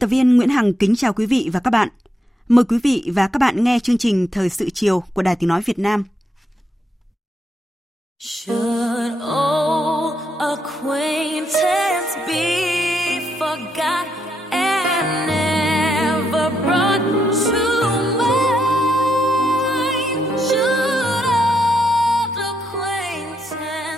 Tập viên Nguyễn Hằng kính chào quý vị và các bạn. Mời quý vị và các bạn nghe chương trình Thời sự chiều của Đài Tiếng Nói Việt Nam. Sure.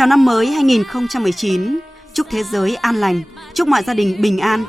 Chào năm mới 2019, chúc thế giới an lành, chúc mọi gia đình bình an.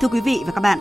Thưa quý vị và các bạn,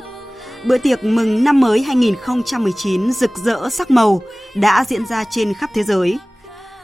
bữa tiệc mừng năm mới 2019 rực rỡ sắc màu đã diễn ra trên khắp thế giới.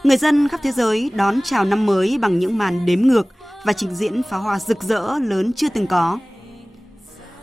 Người dân khắp thế giới đón chào năm mới bằng những màn đếm ngược và trình diễn pháo hoa rực rỡ lớn chưa từng có.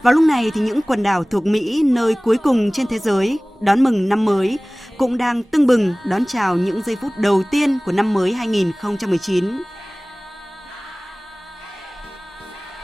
Vào lúc này thì những quần đảo thuộc Mỹ nơi cuối cùng trên thế giới đón mừng năm mới cũng đang tưng bừng đón chào những giây phút đầu tiên của năm mới 2019.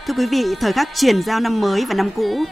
Thưa quý vị, thời khắc chuyển giao năm mới và năm cũ,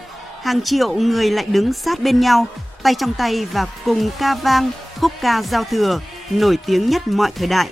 hàng triệu người lại đứng sát bên nhau, tay trong tay và cùng ca vang khúc ca giao thừa nổi tiếng nhất mọi thời đại,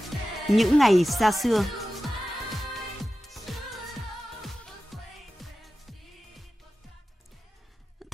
những ngày xa xưa.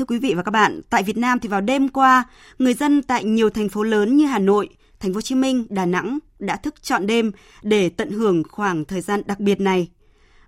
Thưa quý vị và các bạn, tại Việt Nam thì vào đêm qua, người dân tại nhiều thành phố lớn như Hà Nội, Thành phố Hồ Chí Minh, Đà Nẵng đã thức trọn đêm để tận hưởng khoảng thời gian đặc biệt này.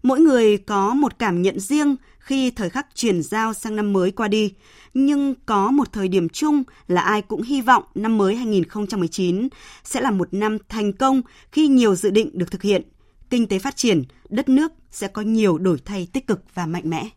Mỗi người có một cảm nhận riêng khi thời khắc chuyển giao sang năm mới qua đi, nhưng có một thời điểm chung là ai cũng hy vọng năm mới 2019 sẽ là một năm thành công khi nhiều dự định được thực hiện, kinh tế phát triển, đất nước sẽ có nhiều đổi thay tích cực và mạnh mẽ.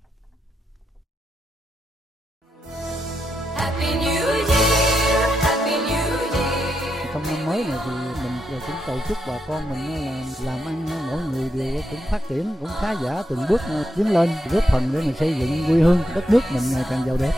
Mới này thì mình cũng cầu chúc bà con mình là làm ăn mỗi người đều cũng phát triển, cũng khá giả, từng bước tiến lên, góp phần để mình xây dựng quê hương đất nước mình ngày càng giàu đẹp.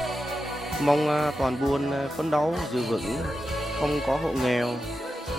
Mong à, toàn buôn à, phấn đấu, giữ vững, không có hộ nghèo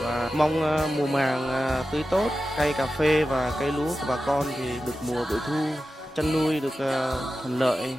và mong à, mùa màng tươi tốt, cây cà phê và cây lúa của bà con thì được mùa bội thu, chăn nuôi được thuận lợi.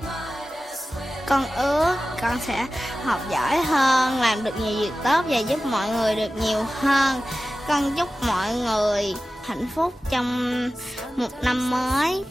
Con ước con sẽ học giỏi hơn, làm được nhiều việc tốt và giúp mọi người được nhiều hơn. Con chúc mọi người hạnh phúc trong một năm mới.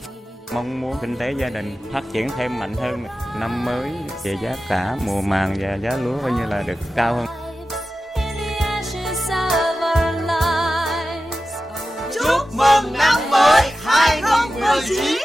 mong muốn kinh tế gia đình phát triển thêm mạnh hơn năm mới về giá cả mùa màng và giá lúa coi như là được cao hơn. Chúc mừng năm mới 2019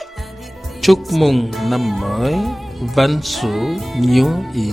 Chúc mừng năm mới Văn số nhiều ý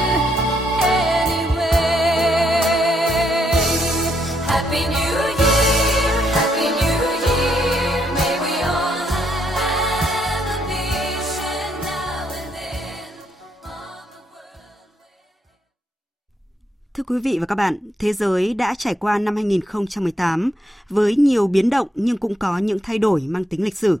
quý vị và các bạn, thế giới đã trải qua năm 2018 với nhiều biến động nhưng cũng có những thay đổi mang tính lịch sử.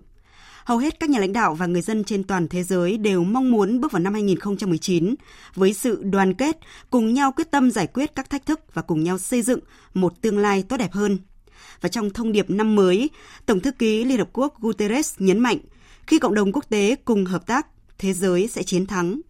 Hầu hết các nhà lãnh đạo và người dân trên toàn thế giới đều mong muốn bước vào năm 2019 với sự đoàn kết, cùng nhau quyết tâm giải quyết các thách thức và cùng nhau xây dựng một tương lai tốt đẹp hơn. Và trong thông điệp năm mới, Tổng thư ký Liên Hợp Quốc Guterres nhấn mạnh, khi cộng đồng quốc tế cùng hợp tác, thế giới sẽ chiến thắng.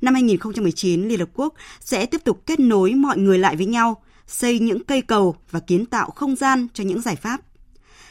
Năm 2019, Liên Hợp Quốc sẽ tiếp tục kết nối mọi người lại với nhau, xây những cây cầu và kiến tạo không gian cho những giải pháp.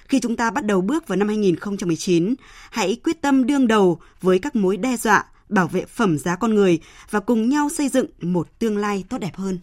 Khi chúng ta bắt đầu bước vào năm 2019, hãy quyết tâm đương đầu với các mối đe dọa, bảo vệ phẩm giá con người và cùng nhau xây dựng một tương lai tốt đẹp hơn.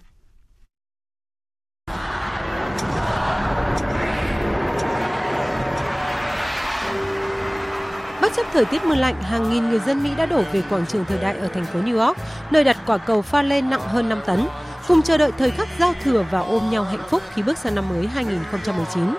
Thời tiết mưa lạnh, hàng nghìn người dân Mỹ đã đổ về quảng trường thời đại ở thành phố New York, nơi đặt quả cầu pha lê nặng hơn 5 tấn, cùng chờ đợi thời khắc giao thừa và ôm nhau hạnh phúc khi bước sang năm mới 2019.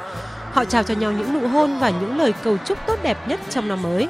Họ chào cho nhau những nụ hôn và những lời cầu chúc tốt đẹp nhất trong năm mới.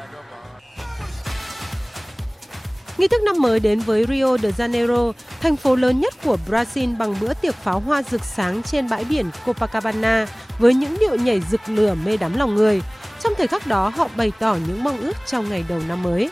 Nghi thức năm mới đến với Rio de Janeiro, thành phố lớn nhất của Brazil bằng bữa tiệc pháo hoa rực sáng trên bãi biển Copacabana với những điệu nhảy rực lửa mê đắm lòng người. Trong thời khắc đó, họ bày tỏ những mong ước trong ngày đầu năm mới.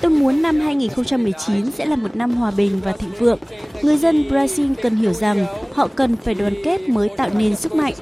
Tôi muốn năm 2019 sẽ là một năm hòa bình và thịnh vượng. Người dân Brazil cần hiểu rằng họ cần phải đoàn kết mới tạo nên sức mạnh.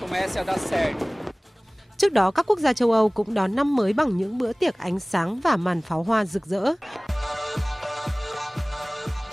Trước đó, các quốc gia châu Âu cũng đón năm mới bằng những bữa tiệc ánh sáng và màn pháo hoa rực rỡ.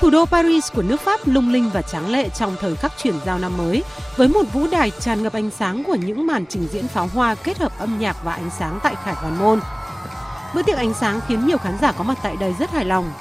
Thủ đô Paris của nước Pháp lung linh và tráng lệ trong thời khắc chuyển giao năm mới, với một vũ đài tràn ngập ánh sáng của những màn trình diễn pháo hoa kết hợp âm nhạc và ánh sáng tại Khải Hoàn Môn. Bữa tiệc ánh sáng khiến nhiều khán giả có mặt tại đây rất hài lòng.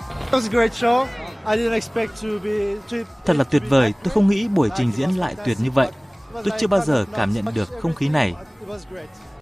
Thật là tuyệt vời, tôi không nghĩ buổi trình diễn lại tuyệt như vậy. Tôi chưa bao giờ cảm nhận được không khí này.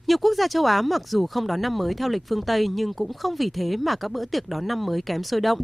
Nhiều quốc gia châu Á mặc dù không đón năm mới theo lịch phương Tây nhưng cũng không vì thế mà các bữa tiệc đón năm mới kém sôi động.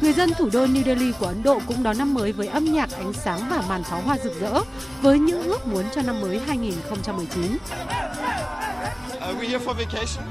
Người dân thủ đô New Delhi của Ấn Độ cũng đón năm mới với âm nhạc, ánh sáng và màn pháo hoa rực rỡ với những ước muốn cho năm mới 2019.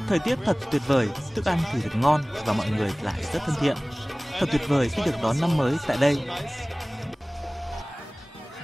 Thời tiết thật tuyệt vời, thức ăn thì thật ngon và mọi người lại rất thân thiện. Thật tuyệt vời khi được đón năm mới tại đây.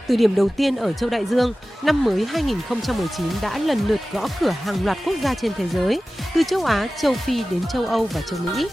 Từ điểm đầu tiên ở châu Đại Dương, năm mới 2019 đã lần lượt gõ cửa hàng loạt quốc gia trên thế giới, từ châu Á, châu Phi đến châu Âu và châu Mỹ.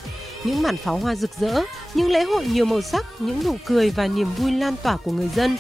Những màn pháo hoa rực rỡ, những lễ hội nhiều màu sắc, những nụ cười và niềm vui lan tỏa của người dân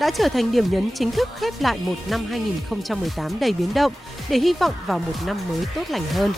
đã trở thành điểm nhấn chính thức khép lại một năm 2018 đầy biến động để hy vọng vào một năm mới tốt lành hơn.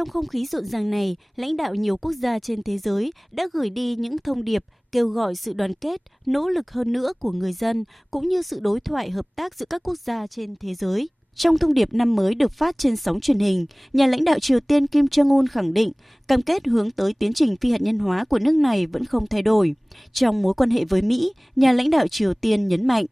Trong không khí rộn ràng này, lãnh đạo nhiều quốc gia trên thế giới đã gửi đi những thông điệp kêu gọi sự đoàn kết, nỗ lực hơn nữa của người dân cũng như sự đối thoại hợp tác giữa các quốc gia trên thế giới. Trong thông điệp năm mới được phát trên sóng truyền hình, nhà lãnh đạo Triều Tiên Kim Jong-un khẳng định cam kết hướng tới tiến trình phi hạt nhân hóa của nước này vẫn không thay đổi. Trong mối quan hệ với Mỹ, nhà lãnh đạo Triều Tiên nhấn mạnh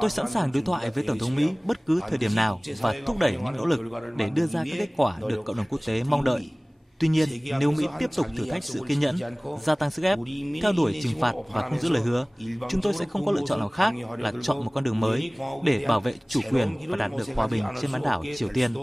Tôi sẵn sàng đối thoại với Tổng thống Mỹ bất cứ thời điểm nào và thúc đẩy những nỗ lực để đưa ra các kết quả được cộng đồng quốc tế mong đợi. Tuy nhiên, nếu Mỹ tiếp tục thử thách sự kiên nhẫn, gia tăng sức ép, theo đuổi trừng phạt và không giữ lời hứa, chúng tôi sẽ không có lựa chọn nào khác là chọn một con đường mới để bảo vệ chủ quyền và đạt được hòa bình trên bán đảo Triều Tiên.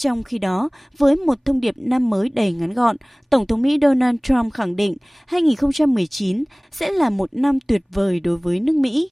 Trong khi đó, với một thông điệp năm mới đầy ngắn gọn, Tổng thống Mỹ Donald Trump khẳng định 2019 sẽ là một năm tuyệt vời đối với nước Mỹ.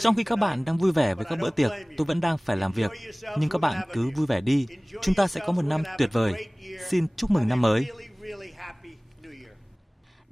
Trong khi các bạn đang vui vẻ với các bữa tiệc, tôi vẫn đang phải làm việc. Nhưng các bạn cứ vui vẻ đi. Chúng ta sẽ có một năm tuyệt vời. Xin chúc mừng năm mới.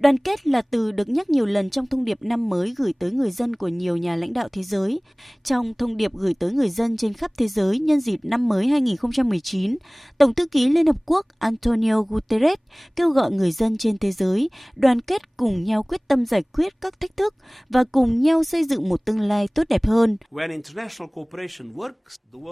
Đoàn kết là từ được nhắc nhiều lần trong thông điệp năm mới gửi tới người dân của nhiều nhà lãnh đạo thế giới. Trong thông điệp gửi tới người dân trên khắp thế giới nhân dịp năm mới 2019, Tổng thư ký Liên Hợp Quốc Antonio Guterres kêu gọi người dân trên thế giới đoàn kết cùng nhau quyết tâm giải quyết các thách thức và cùng nhau xây dựng một tương lai tốt đẹp hơn.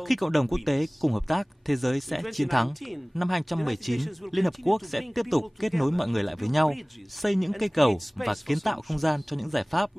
Khi cộng đồng quốc tế cùng hợp tác, thế giới sẽ chiến thắng. Năm 2019, Liên Hợp Quốc sẽ tiếp tục kết nối mọi người lại với nhau, xây những cây cầu và kiến tạo không gian cho những giải pháp.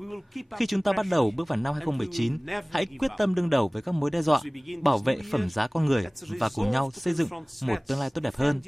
Khi chúng ta bắt đầu bước vào năm 2019, hãy quyết tâm đương đầu với các mối đe dọa, bảo vệ phẩm giá con người và cùng nhau xây dựng một tương lai tốt đẹp hơn.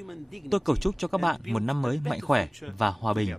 Tôi cầu chúc cho các bạn một năm mới mạnh khỏe và hòa bình.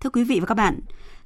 Thưa quý vị và các bạn,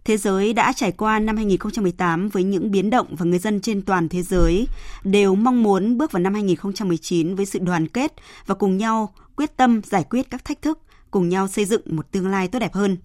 thế giới đã trải qua năm 2018 với những biến động và người dân trên toàn thế giới đều mong muốn bước vào năm 2019 với sự đoàn kết và cùng nhau quyết tâm giải quyết các thách thức, cùng nhau xây dựng một tương lai tốt đẹp hơn.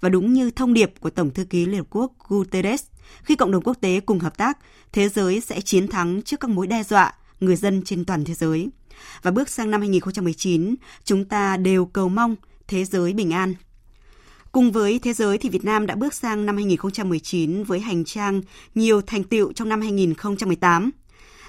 Và đúng như thông điệp của Tổng thư ký Liên Hợp Quốc Guterres, khi cộng đồng quốc tế cùng hợp tác, thế giới sẽ chiến thắng trước các mối đe dọa người dân trên toàn thế giới. Và bước sang năm 2019, chúng ta đều cầu mong thế giới bình an. Cùng với thế giới thì Việt Nam đã bước sang năm 2019 với hành trang nhiều thành tựu trong năm 2018.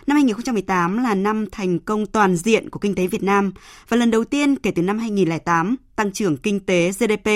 Năm 2018 là năm thành công toàn diện của kinh tế Việt Nam và lần đầu tiên kể từ năm 2008, tăng trưởng kinh tế GDP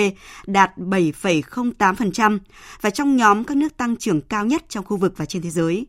đạt 7,08% và trong nhóm các nước tăng trưởng cao nhất trong khu vực và trên thế giới.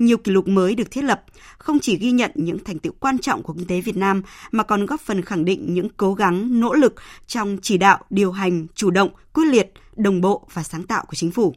Nhiều kỷ lục mới được thiết lập, không chỉ ghi nhận những thành tựu quan trọng của kinh tế Việt Nam mà còn góp phần khẳng định những cố gắng, nỗ lực trong chỉ đạo, điều hành, chủ động, quyết liệt, đồng bộ và sáng tạo của chính phủ.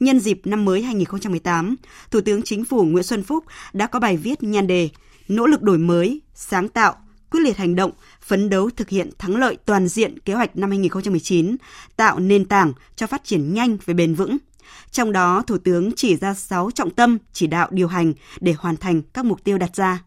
Nhân dịp năm mới 2018, Thủ tướng Chính phủ Nguyễn Xuân Phúc đã có bài viết nhan đề Nỗ lực đổi mới, sáng tạo, quyết liệt hành động, phấn đấu thực hiện thắng lợi toàn diện kế hoạch năm 2019, tạo nền tảng cho phát triển nhanh và bền vững. Trong đó, Thủ tướng chỉ ra 6 trọng tâm chỉ đạo điều hành để hoàn thành các mục tiêu đặt ra.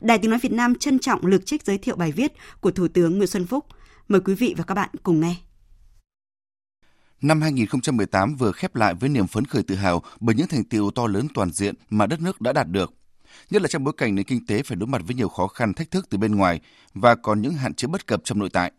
Đài Tiếng Nói Việt Nam trân trọng lược trích giới thiệu bài viết của Thủ tướng Nguyễn Xuân Phúc. Mời quý vị và các bạn cùng nghe. Năm 2018 vừa khép lại với niềm phấn khởi tự hào bởi những thành tiệu to lớn toàn diện mà đất nước đã đạt được. Nhất là trong bối cảnh nền kinh tế phải đối mặt với nhiều khó khăn thách thức từ bên ngoài và còn những hạn chế bất cập trong nội tại.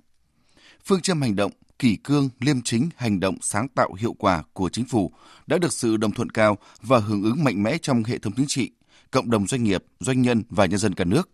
Phương châm hành động, kỷ cương, liêm chính, hành động sáng tạo hiệu quả của chính phủ đã được sự đồng thuận cao và hưởng ứng mạnh mẽ trong hệ thống chính trị, cộng đồng doanh nghiệp, doanh nhân và nhân dân cả nước.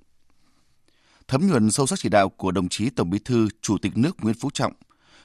Thấm nhuần sâu sắc chỉ đạo của đồng chí Tổng Bí thư, Chủ tịch nước Nguyễn Phú Trọng,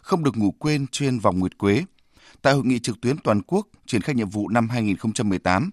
không được ngủ quên trên vòng nguyệt quế. Tại hội nghị trực tuyến toàn quốc triển khai nhiệm vụ năm 2018,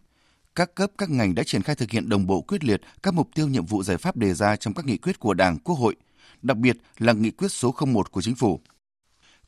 các cấp các ngành đã triển khai thực hiện đồng bộ quyết liệt các mục tiêu nhiệm vụ giải pháp đề ra trong các nghị quyết của Đảng, Quốc hội, đặc biệt là nghị quyết số 01 của Chính phủ.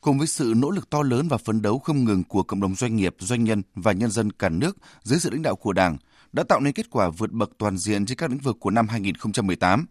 Cùng với sự nỗ lực to lớn và phấn đấu không ngừng của cộng đồng doanh nghiệp, doanh nhân và nhân dân cả nước dưới sự lãnh đạo của Đảng, đã tạo nên kết quả vượt bậc toàn diện trên các lĩnh vực của năm 2018.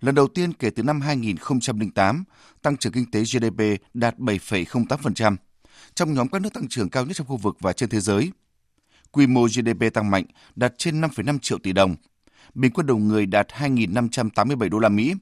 Lần đầu tiên kể từ năm 2008, tăng trưởng kinh tế GDP đạt 7,08%, trong nhóm các nước tăng trưởng cao nhất trong khu vực và trên thế giới. Quy mô GDP tăng mạnh, đạt trên 5,5 triệu tỷ đồng. Bình quân đầu người đạt 2.587 đô la Mỹ.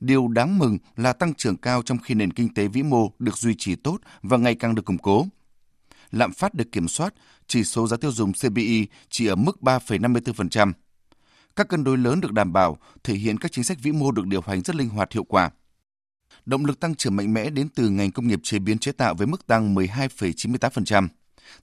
Điều đáng mừng là tăng trưởng cao trong khi nền kinh tế vĩ mô được duy trì tốt và ngày càng được củng cố. Lạm phát được kiểm soát, chỉ số giá tiêu dùng CPI chỉ ở mức 3,54%. Các cân đối lớn được đảm bảo, thể hiện các chính sách vĩ mô được điều hành rất linh hoạt hiệu quả. Động lực tăng trưởng mạnh mẽ đến từ ngành công nghiệp chế biến chế tạo với mức tăng 12,98%,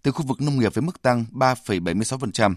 từ khu vực nông nghiệp với mức tăng 3,76%,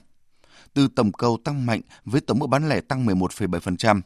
từ tổng cầu tăng mạnh với tổng mức bán lẻ tăng 11,7%,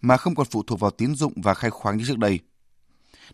mà không còn phụ thuộc vào tín dụng và khai khoáng như trước đây.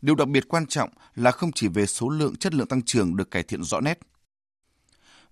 Điều đặc biệt quan trọng là không chỉ về số lượng chất lượng tăng trưởng được cải thiện rõ nét.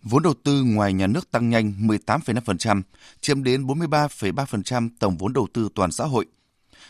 Vốn đầu tư ngoài nhà nước tăng nhanh 18,5%, chiếm đến 43,3% tổng vốn đầu tư toàn xã hội.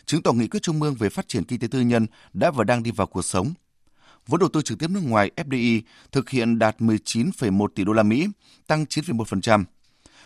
Chứng tỏ nghị quyết Trung ương về phát triển kinh tế tư nhân đã và đang đi vào cuộc sống. Vốn đầu tư trực tiếp nước ngoài FDI thực hiện đạt 19,1 tỷ đô la Mỹ, tăng 9,1%,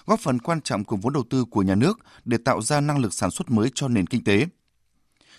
góp phần quan trọng cùng vốn đầu tư của nhà nước để tạo ra năng lực sản xuất mới cho nền kinh tế.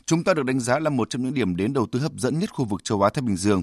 Chúng ta được đánh giá là một trong những điểm đến đầu tư hấp dẫn nhất khu vực châu Á Thái Bình Dương.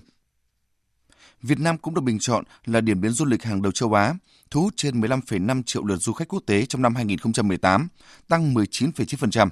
Việt Nam cũng được bình chọn là điểm đến du lịch hàng đầu châu Á, thu hút trên 15,5 triệu lượt du khách quốc tế trong năm 2018, tăng 19,9%.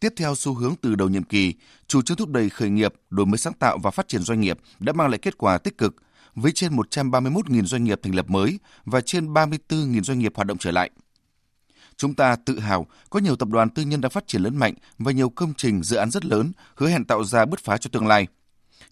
Tiếp theo xu hướng từ đầu nhiệm kỳ, chủ trương thúc đẩy khởi nghiệp, đổi mới sáng tạo và phát triển doanh nghiệp đã mang lại kết quả tích cực với trên 131.000 doanh nghiệp thành lập mới và trên 34.000 doanh nghiệp hoạt động trở lại. Chúng ta tự hào có nhiều tập đoàn tư nhân đang phát triển lớn mạnh và nhiều công trình dự án rất lớn hứa hẹn tạo ra bứt phá cho tương lai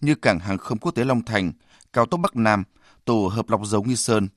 như cảng hàng không quốc tế Long Thành, cao tốc Bắc Nam, tổ hợp lọc dầu Nghi Sơn,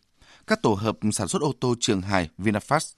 các tổ hợp sản xuất ô tô Trường Hải, VinFast.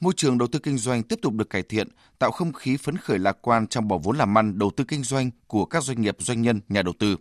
Môi trường đầu tư kinh doanh tiếp tục được cải thiện, tạo không khí phấn khởi lạc quan trong bỏ vốn làm ăn đầu tư kinh doanh của các doanh nghiệp doanh nhân, nhà đầu tư.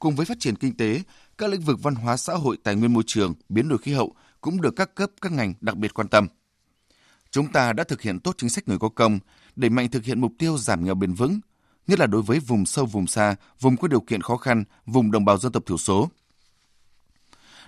Cùng với phát triển kinh tế, các lĩnh vực văn hóa xã hội, tài nguyên môi trường, biến đổi khí hậu cũng được các cấp các ngành đặc biệt quan tâm. Chúng ta đã thực hiện tốt chính sách người có công, đẩy mạnh thực hiện mục tiêu giảm nghèo bền vững, nhất là đối với vùng sâu vùng xa, vùng có điều kiện khó khăn, vùng đồng bào dân tộc thiểu số.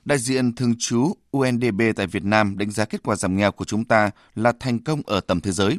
Đại diện thường trú UNDP tại Việt Nam đánh giá kết quả giảm nghèo của chúng ta là thành công ở tầm thế giới.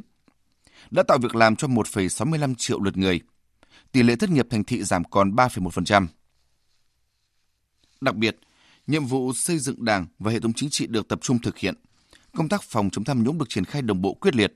Đã tạo việc làm cho 1,65 triệu lượt người. Tỷ lệ thất nghiệp thành thị giảm còn 3,1%. Đặc biệt, nhiệm vụ xây dựng đảng và hệ thống chính trị được tập trung thực hiện. Công tác phòng chống tham nhũng được triển khai đồng bộ quyết liệt.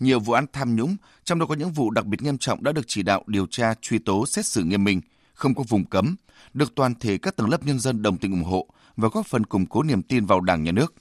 Nhiều vụ án tham nhũng, trong đó có những vụ đặc biệt nghiêm trọng đã được chỉ đạo điều tra, truy tố, xét xử nghiêm minh, không có vùng cấm, được toàn thể các tầng lớp nhân dân đồng tình ủng hộ và góp phần củng cố niềm tin vào Đảng nhà nước.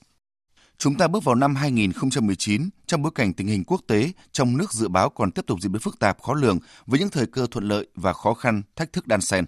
Chúng ta bước vào năm 2019 trong bối cảnh tình hình quốc tế trong nước dự báo còn tiếp tục diễn biến phức tạp khó lường với những thời cơ thuận lợi và khó khăn, thách thức đan xen.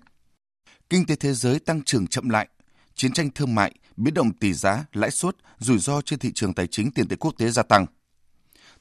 Kinh tế thế giới tăng trưởng chậm lại, chiến tranh thương mại, biến động tỷ giá, lãi suất, rủi ro trên thị trường tài chính tiền tệ quốc tế gia tăng.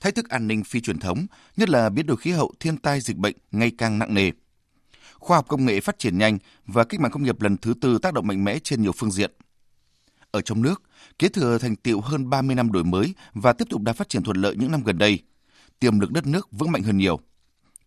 Thách thức an ninh phi truyền thống, nhất là biến đổi khí hậu, thiên tai dịch bệnh ngày càng nặng nề. Khoa học công nghệ phát triển nhanh và cách mạng công nghiệp lần thứ tư tác động mạnh mẽ trên nhiều phương diện – ở trong nước, kế thừa thành tiệu hơn 30 năm đổi mới và tiếp tục đã phát triển thuận lợi những năm gần đây. Tiềm lực đất nước vững mạnh hơn nhiều.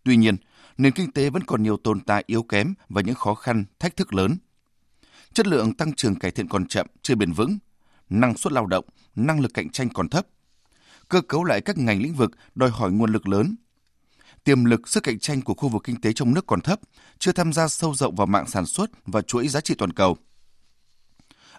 Tuy nhiên, nền kinh tế vẫn còn nhiều tồn tại yếu kém và những khó khăn, thách thức lớn. Chất lượng tăng trưởng cải thiện còn chậm, chưa bền vững, năng suất lao động, năng lực cạnh tranh còn thấp. Cơ cấu lại các ngành lĩnh vực đòi hỏi nguồn lực lớn. Tiềm lực sức cạnh tranh của khu vực kinh tế trong nước còn thấp, chưa tham gia sâu rộng vào mạng sản xuất và chuỗi giá trị toàn cầu.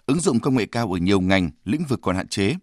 Ứng dụng công nghệ cao ở nhiều ngành, lĩnh vực còn hạn chế.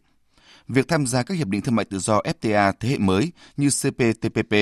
Việc tham gia các hiệp định thương mại tự do FTA thế hệ mới như CPTPP,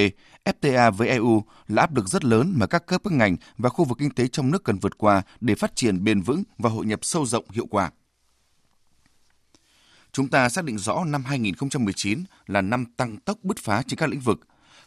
FTA với EU là áp lực rất lớn mà các cấp các ngành và khu vực kinh tế trong nước cần vượt qua để phát triển bền vững và hội nhập sâu rộng hiệu quả. Chúng ta xác định rõ năm 2019 là năm tăng tốc bứt phá trên các lĩnh vực,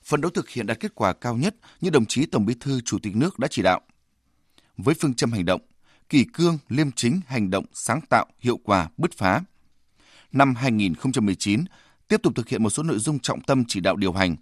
phấn đấu thực hiện đạt kết quả cao nhất như đồng chí Tổng Bí thư Chủ tịch nước đã chỉ đạo. Với phương châm hành động, kỳ cương, liêm chính, hành động, sáng tạo, hiệu quả, bứt phá. Năm 2019, tiếp tục thực hiện một số nội dung trọng tâm chỉ đạo điều hành.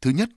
Thứ nhất,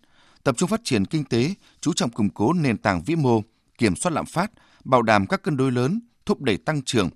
tập trung phát triển kinh tế, chú trọng củng cố nền tảng vĩ mô, kiểm soát lạm phát, bảo đảm các cân đối lớn, thúc đẩy tăng trưởng,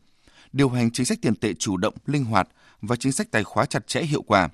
điều hành chính sách tiền tệ chủ động, linh hoạt và chính sách tài khóa chặt chẽ hiệu quả.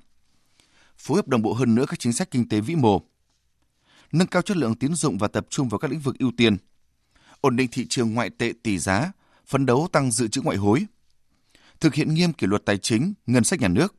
Phối hợp đồng bộ hơn nữa các chính sách kinh tế vĩ mô. Nâng cao chất lượng tín dụng và tập trung vào các lĩnh vực ưu tiên. Ổn định thị trường ngoại tệ tỷ giá, phấn đấu tăng dự trữ ngoại hối. Thực hiện nghiêm kỷ luật tài chính, ngân sách nhà nước.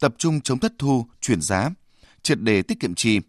Tập trung chống thất thu, chuyển giá, triệt đề tiết kiệm chi,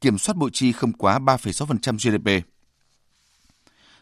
kiểm soát bộ chi không quá 3,6% GDP.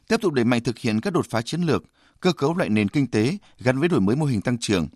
Tiếp tục đẩy mạnh thực hiện các đột phá chiến lược, cơ cấu lại nền kinh tế gắn với đổi mới mô hình tăng trưởng,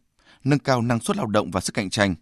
nâng cao năng suất lao động và sức cạnh tranh.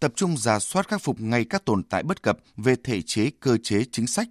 Tập trung giả soát khắc phục ngay các tồn tại bất cập về thể chế, cơ chế, chính sách,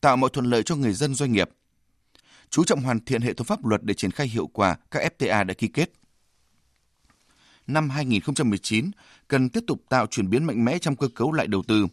tạo mọi thuận lợi cho người dân doanh nghiệp. Chú trọng hoàn thiện hệ thống pháp luật để triển khai hiệu quả các FTA đã ký kết. Năm 2019 cần tiếp tục tạo chuyển biến mạnh mẽ trong cơ cấu lại đầu tư.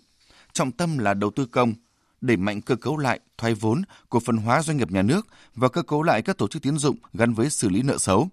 Trọng tâm là đầu tư công, đẩy mạnh cơ cấu lại, thoái vốn, cổ phần hóa doanh nghiệp nhà nước và cơ cấu lại các tổ chức tín dụng gắn với xử lý nợ xấu.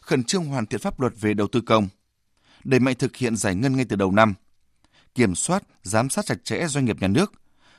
Khẩn trương hoàn thiện pháp luật về đầu tư công, đẩy mạnh thực hiện giải ngân ngay từ đầu năm, kiểm soát, giám sát chặt chẽ doanh nghiệp nhà nước,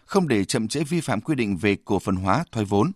không để chậm trễ vi phạm quy định về cổ phần hóa, thoái vốn.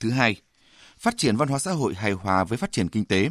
Thứ hai, phát triển văn hóa xã hội hài hòa với phát triển kinh tế,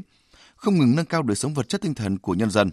không ngừng nâng cao đời sống vật chất tinh thần của nhân dân.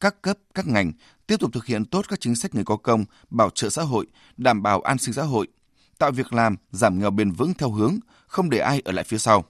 Các cấp, các ngành tiếp tục thực hiện tốt các chính sách người có công, bảo trợ xã hội, đảm bảo an sinh xã hội, tạo việc làm, giảm nghèo bền vững theo hướng không để ai ở lại phía sau.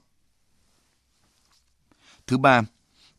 Thứ ba,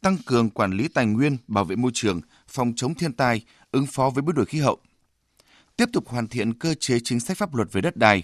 tăng cường quản lý tài nguyên, bảo vệ môi trường, phòng chống thiên tai, ứng phó với biến đổi khí hậu. Tiếp tục hoàn thiện cơ chế chính sách pháp luật về đất đai,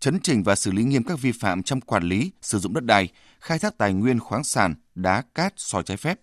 chấn chỉnh và xử lý nghiêm các vi phạm trong quản lý, sử dụng đất đai, khai thác tài nguyên khoáng sản, đá, cát, sỏi trái phép.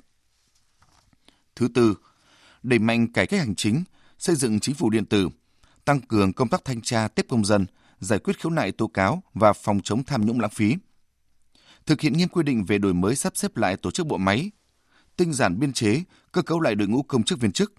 Thứ tư, đẩy mạnh cải cách hành chính, xây dựng chính phủ điện tử, tăng cường công tác thanh tra tiếp công dân, giải quyết khiếu nại tố cáo và phòng chống tham nhũng lãng phí. Thực hiện nghiêm quy định về đổi mới sắp xếp lại tổ chức bộ máy, tinh giản biên chế, cơ cấu lại đội ngũ công chức viên chức.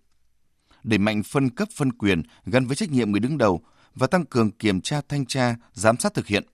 Đẩy mạnh phân cấp phân quyền gắn với trách nhiệm người đứng đầu và tăng cường kiểm tra thanh tra, giám sát thực hiện.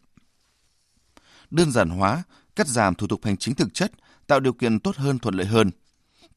Đơn giản hóa, cắt giảm thủ tục hành chính thực chất, tạo điều kiện tốt hơn thuận lợi hơn,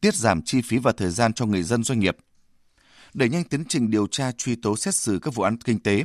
tiết giảm chi phí và thời gian cho người dân doanh nghiệp. Đẩy nhanh tiến trình điều tra truy tố xét xử các vụ án kinh tế,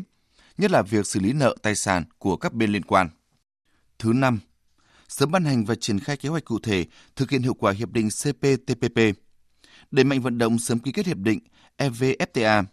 nhất là việc xử lý nợ tài sản của các bên liên quan. Thứ năm, sớm ban hành và triển khai kế hoạch cụ thể thực hiện hiệu quả hiệp định CPTPP, đẩy mạnh vận động sớm ký kết hiệp định EVFTA,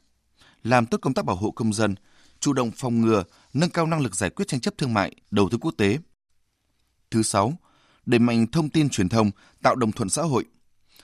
làm tốt công tác bảo hộ công dân, chủ động phòng ngừa, nâng cao năng lực giải quyết tranh chấp thương mại, đầu tư quốc tế. Thứ sáu, đẩy mạnh thông tin truyền thông, tạo đồng thuận xã hội,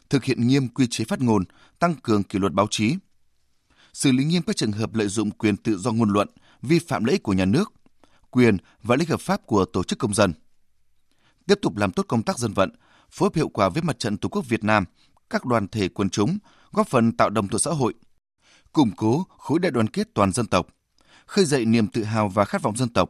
thực hiện nghiêm quy chế phát ngôn, tăng cường kỷ luật báo chí, xử lý nghiêm các trường hợp lợi dụng quyền tự do ngôn luận, vi phạm lợi ích của nhà nước, quyền và lợi ích hợp pháp của tổ chức công dân. Tiếp tục làm tốt công tác dân vận, phối hợp hiệu quả với Mặt trận Tổ quốc Việt Nam, các đoàn thể quần chúng, góp phần tạo đồng thuận xã hội, củng cố khối đại đoàn kết toàn dân tộc, khơi dậy niềm tự hào và khát vọng dân tộc,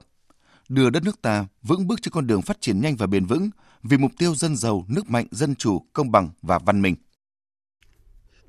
đưa đất nước ta vững bước trên con đường phát triển nhanh và bền vững vì mục tiêu dân giàu, nước mạnh, dân chủ, công bằng và văn minh.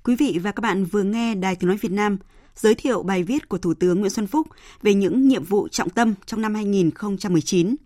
Quý vị và các bạn vừa nghe Đài Tiếng Nói Việt Nam giới thiệu bài viết của Thủ tướng Nguyễn Xuân Phúc về những nhiệm vụ trọng tâm trong năm 2019.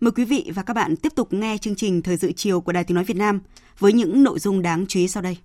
Mời quý vị và các bạn tiếp tục nghe chương trình Thời sự chiều của Đài Tiếng Nói Việt Nam với những nội dung đáng chú ý sau đây.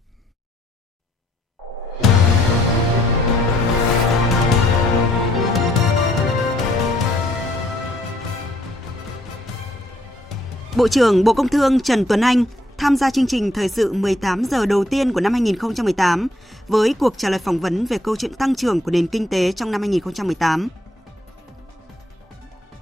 Bộ trưởng Bộ Công Thương Trần Tuấn Anh tham gia chương trình thời sự 18 giờ đầu tiên của năm 2018 với cuộc trả lời phỏng vấn về câu chuyện tăng trưởng của nền kinh tế trong năm 2018.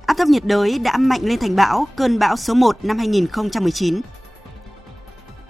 Áp thấp nhiệt đới đã mạnh lên thành bão, cơn bão số 1 năm 2019.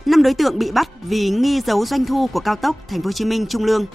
Năm đối tượng bị bắt vì nghi giấu doanh thu của cao tốc Thành phố Hồ Chí Minh Trung Lương.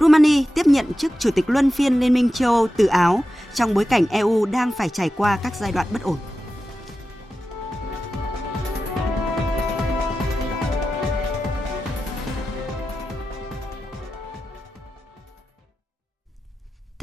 Rumani tiếp nhận chức chủ tịch luân phiên Liên minh châu Âu từ Áo trong bối cảnh EU đang phải trải qua các giai đoạn bất ổn.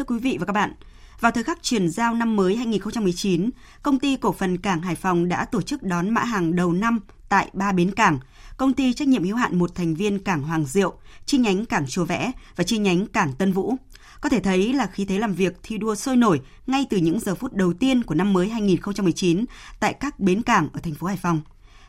Thưa quý vị và các bạn, vào thời khắc chuyển giao năm mới 2019, công ty cổ phần cảng Hải Phòng đã tổ chức đón mã hàng đầu năm tại ba bến cảng, công ty trách nhiệm hữu hạn một thành viên cảng Hoàng Diệu, chi nhánh cảng Chùa Vẽ và chi nhánh cảng Tân Vũ. Có thể thấy là khí thế làm việc thi đua sôi nổi ngay từ những giờ phút đầu tiên của năm mới 2019 tại các bến cảng ở thành phố Hải Phòng.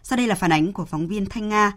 Sau đây là phản ánh của phóng viên Thanh Nga,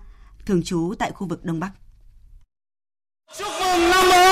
thường trú tại khu vực Đông Bắc. Chúc mừng năm mới!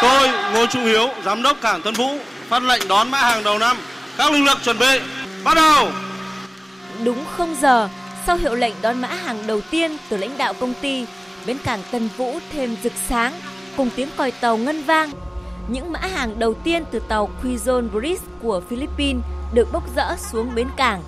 Tôi, Ngô Trung Hiếu, Giám đốc Cảng Tân Vũ, phát lệnh đón mã hàng đầu năm. Các lực lượng chuẩn bị, bắt đầu! Đúng không giờ, sau hiệu lệnh đón mã hàng đầu tiên từ lãnh đạo công ty, bến cảng Tân Vũ thêm rực sáng cùng tiếng còi tàu ngân vang. Những mã hàng đầu tiên từ tàu Quizon Bridge của Philippines được bốc rỡ xuống bến cảng.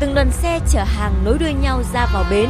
Từng đoàn xe chở hàng nối đuôi nhau ra vào bến,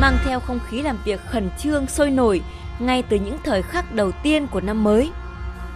mang theo không khí làm việc khẩn trương sôi nổi ngay từ những thời khắc đầu tiên của năm mới.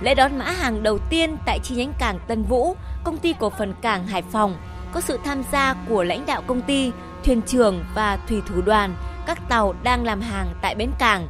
Lễ đón mã hàng đầu tiên tại chi nhánh cảng Tân Vũ, công ty cổ phần cảng Hải Phòng có sự tham gia của lãnh đạo công ty, thuyền trưởng và thủy thủ đoàn các tàu đang làm hàng tại bến cảng.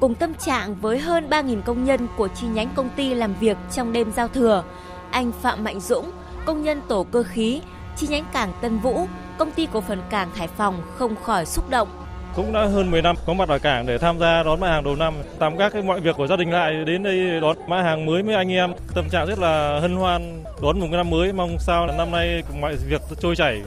Cùng tâm trạng với hơn 3.000 công nhân của chi nhánh công ty làm việc trong đêm giao thừa, anh Phạm Mạnh Dũng, công nhân tổ cơ khí, chi nhánh cảng Tân Vũ, công ty cổ phần cảng Hải Phòng không khỏi xúc động cũng đã hơn 10 năm có mặt ở cảng để tham gia đón mã hàng đầu năm tạm các cái mọi việc của gia đình lại đến đây đón mã hàng mới với anh em tâm trạng rất là hân hoan đón một cái năm mới mong sao là năm nay mọi việc trôi chảy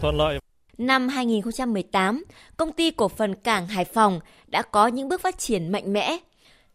thuận lợi Năm 2018, công ty cổ phần cảng Hải Phòng đã có những bước phát triển mạnh mẽ.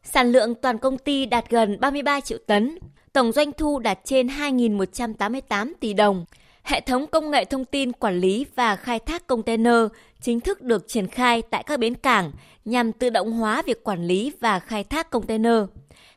Sản lượng toàn công ty đạt gần 33 triệu tấn, tổng doanh thu đạt trên 2.188 tỷ đồng. Hệ thống công nghệ thông tin quản lý và khai thác container chính thức được triển khai tại các bến cảng nhằm tự động hóa việc quản lý và khai thác container.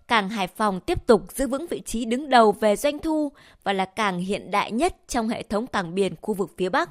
Cảng Hải Phòng tiếp tục giữ vững vị trí đứng đầu về doanh thu và là cảng hiện đại nhất trong hệ thống cảng biển khu vực phía Bắc.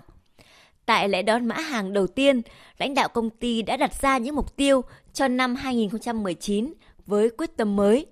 Tại lễ đón mã hàng đầu tiên, lãnh đạo công ty đã đặt ra những mục tiêu cho năm 2019 với quyết tâm mới.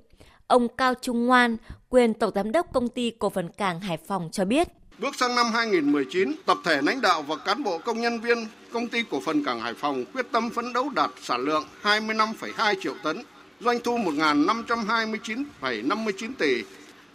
Ông Cao Trung Ngoan, quyền Tổng Giám đốc Công ty Cổ phần Cảng Hải Phòng cho biết. Bước sang năm 2019, tập thể lãnh đạo và cán bộ công nhân viên công ty cổ phần cảng Hải Phòng quyết tâm phấn đấu đạt sản lượng 25,2 triệu tấn, doanh thu 1.529,59 tỷ,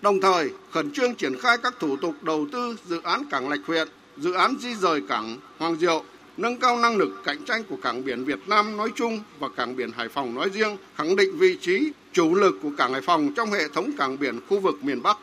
đồng thời khẩn trương triển khai các thủ tục đầu tư dự án cảng Lạch Huyện, dự án di rời cảng Hoàng Diệu, nâng cao năng lực cạnh tranh của cảng biển Việt Nam nói chung và cảng biển Hải Phòng nói riêng, khẳng định vị trí chủ lực của cảng Hải Phòng trong hệ thống cảng biển khu vực miền Bắc.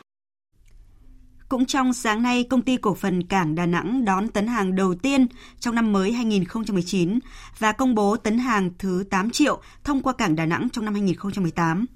Cũng trong sáng nay, công ty cổ phần Cảng Đà Nẵng đón tấn hàng đầu tiên trong năm mới 2019 và công bố tấn hàng thứ 8 triệu thông qua Cảng Đà Nẵng trong năm 2018.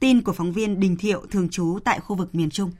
Tin của phóng viên Đình Thiệu thường trú tại khu vực miền Trung.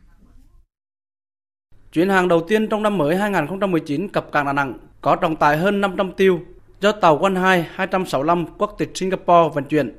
Chuyến hàng đầu tiên trong năm mới 2019 cập cảng Đà Nẵng có trọng tải hơn 500 tiêu do tàu One 2 265 quốc tịch Singapore vận chuyển.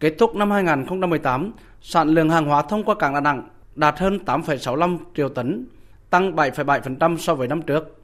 Kết thúc năm 2018, sản lượng hàng hóa thông qua cảng Đà Nẵng đạt hơn 8,65 triệu tấn, tăng 7,7% so với năm trước.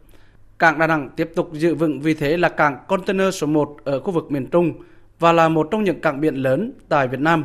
Cảng Đà Nẵng tiếp tục giữ vững vị thế là cảng container số 1 ở khu vực miền Trung và là một trong những cảng biển lớn tại Việt Nam.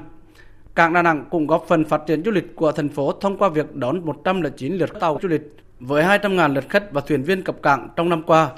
Cảng Đà Nẵng cũng góp phần phát triển du lịch của thành phố thông qua việc đón 109 lượt tàu du lịch với 200.000 lượt khách và thuyền viên cập cảng trong năm qua.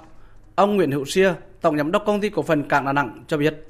Ông Nguyễn Hữu Sia, Tổng Giám đốc Công ty Cổ phần Cảng Đà Nẵng cho biết.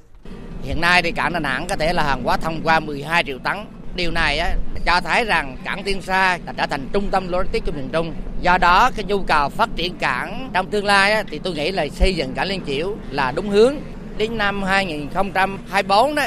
Hiện nay thì cảng Đà Nẵng có thể là hàng hóa thông qua 12 triệu tấn. Điều này á, cho thấy rằng cảng Tiên Sa đã trở thành trung tâm logistics của miền Trung. Do đó cái nhu cầu phát triển cảng trong tương lai á, thì tôi nghĩ là xây dựng cảng Liên Chiểu là đúng hướng. Đến năm 2024 đó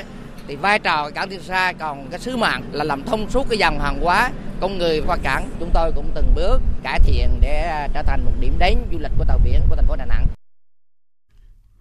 thì vai trò của cảng Tiên Sa còn cái sứ mạng là làm thông suốt cái dòng hàng hóa con người qua cảng chúng tôi cũng từng bước cải thiện để à, trở thành một điểm đến du lịch của tàu biển của thành phố Đà Nẵng.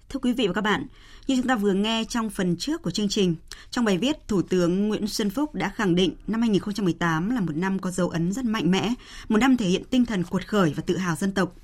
Thưa quý vị và các bạn, như chúng ta vừa nghe trong phần trước của chương trình, trong bài viết, Thủ tướng Nguyễn Xuân Phúc đã khẳng định năm 2018 là một năm có dấu ấn rất mạnh mẽ, một năm thể hiện tinh thần cuột khởi và tự hào dân tộc.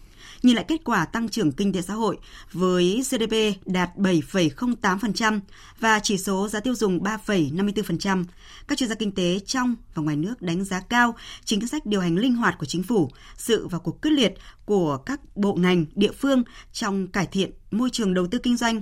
Nhìn lại kết quả tăng trưởng kinh tế xã hội với GDP đạt 7,08% và chỉ số giá tiêu dùng 3,54%, các chuyên gia kinh tế trong và ngoài nước đánh giá cao chính sách điều hành linh hoạt của chính phủ, sự vào cuộc quyết liệt của các bộ ngành, địa phương trong cải thiện môi trường đầu tư kinh doanh.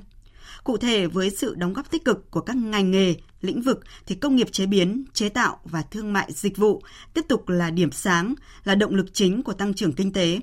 Cụ thể với sự đóng góp tích cực của các ngành nghề, lĩnh vực thì công nghiệp chế biến, chế tạo và thương mại dịch vụ tiếp tục là điểm sáng, là động lực chính của tăng trưởng kinh tế.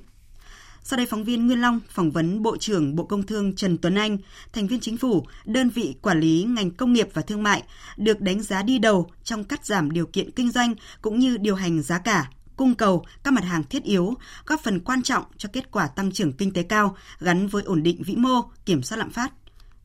Sau đây phóng viên Nguyên Long phỏng vấn Bộ trưởng Bộ Công Thương Trần Tuấn Anh, thành viên chính phủ, đơn vị quản lý ngành công nghiệp và thương mại, được đánh giá đi đầu trong cắt giảm điều kiện kinh doanh cũng như điều hành giá cả, cung cầu các mặt hàng thiết yếu, góp phần quan trọng cho kết quả tăng trưởng kinh tế cao gắn với ổn định vĩ mô, kiểm soát lạm phát.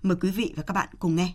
Mời quý vị và các bạn cùng nghe.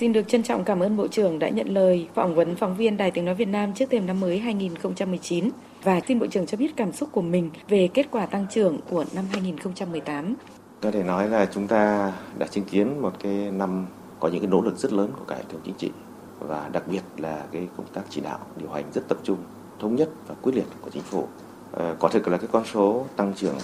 Xin được trân trọng cảm ơn Bộ trưởng đã nhận lời phỏng vấn phóng viên Đài Tiếng Nói Việt Nam trước thềm năm mới 2019 và xin Bộ trưởng cho biết cảm xúc của mình về kết quả tăng trưởng của năm 2018. Có thể nói là chúng ta đã chứng kiến một cái năm có những cái nỗ lực rất lớn của cả hệ thống chính trị và đặc biệt là cái công tác chỉ đạo điều hành rất tập trung, thống nhất và quyết liệt của chính phủ. À, quả thực là cái con số tăng trưởng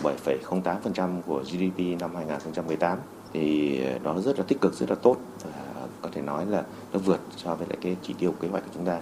7,08% của GDP năm 2018 thì nó rất là tích cực, rất là tốt. và có thể nói là nó vượt so với lại cái chỉ tiêu kế hoạch của chúng ta.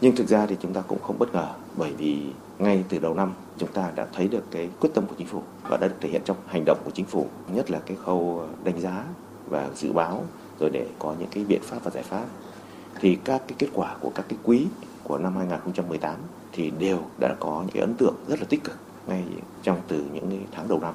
Nhưng thực ra thì chúng ta cũng không bất ngờ bởi vì ngay từ đầu năm chúng ta đã thấy được cái quyết tâm của chính phủ và đã được thể hiện trong hành động của chính phủ, nhất là cái khâu ờ, đánh giá và dự báo rồi để có những cái biện pháp và giải pháp. Thì các cái kết quả của các cái quý của năm 2018 thì đều đã có những cái ấn tượng rất là tích cực ngay trong từ những cái tháng đầu năm.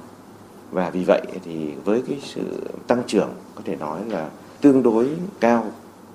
Và vì vậy thì với cái sự tăng trưởng có thể nói là tương đối cao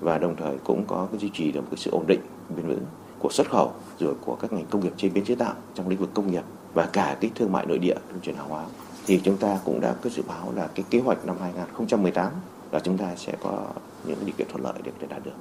và đồng thời cũng có cái duy trì được một cái sự ổn định bền vững của xuất khẩu rồi của các ngành công nghiệp chế biến chế tạo trong lĩnh vực công nghiệp và cả cái thương mại nội địa luân chuyển hàng hóa. Thì chúng ta cũng đã có dự báo là cái kế hoạch năm 2018 là chúng ta sẽ có những điều kiện thuận lợi để để đạt được.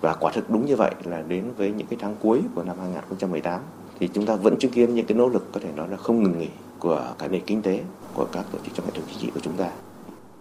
Và quả thực đúng như vậy là đến với những cái tháng cuối của năm 2018 thì chúng ta vẫn chứng kiến những cái nỗ lực có thể nói là không ngừng nghỉ của cả nền kinh tế, của các tổ chức trong hệ thống chính trị của chúng ta.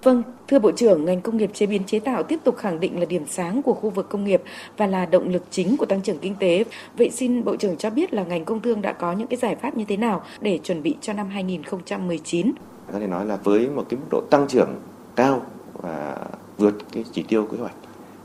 Vâng, thưa Bộ trưởng, ngành công nghiệp chế biến chế tạo tiếp tục khẳng định là điểm sáng của khu vực công nghiệp và là động lực chính của tăng trưởng kinh tế. Vậy xin Bộ trưởng cho biết là ngành công thương đã có những cái giải pháp như thế nào để chuẩn bị cho năm 2019? Có thể nói là với một cái mức độ tăng trưởng cao và vượt cái chỉ tiêu kế hoạch,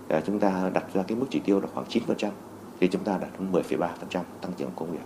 à, chúng ta đặt ra cái mức chỉ tiêu là khoảng 9%, thì chúng ta đạt 10,3% tăng trưởng công nghiệp,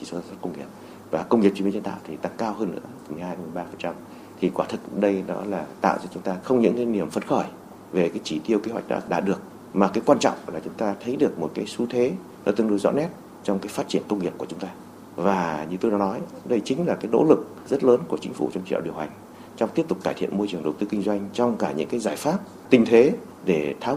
chỉ số sản xuất công nghiệp. Và công nghiệp chế biến chế tạo thì tăng cao hơn nữa, từ 12 đến 13% thì quả thực đây đó là tạo cho chúng ta không những cái niềm phấn khởi về cái chỉ tiêu kế hoạch đã đạt được, mà cái quan trọng là chúng ta thấy được một cái xu thế nó tương đối rõ nét trong cái phát triển công nghiệp của chúng ta. Và như tôi đã nói, đây chính là cái nỗ lực rất lớn của chính phủ trong chỉ đạo điều hành trong tiếp tục cải thiện môi trường đầu tư kinh doanh trong cả những cái giải pháp tình thế để tháo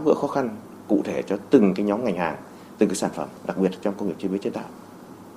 gỡ khó khăn cụ thể cho từng cái nhóm ngành hàng, từng cái sản phẩm, đặc biệt trong công nghiệp chế biến chế tạo.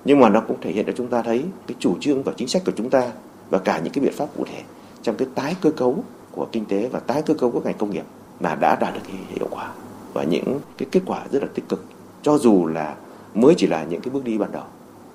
Nhưng mà nó cũng thể hiện cho chúng ta thấy cái chủ trương và chính sách của chúng ta và cả những cái biện pháp cụ thể trong cái tái cơ cấu của kinh tế và tái cơ cấu của ngành công nghiệp là đã đạt được cái hiệu quả và những cái kết quả rất là tích cực. Cho dù là mới chỉ là những cái bước đi ban đầu,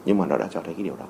nhưng mà nó đã cho thấy cái điều đó.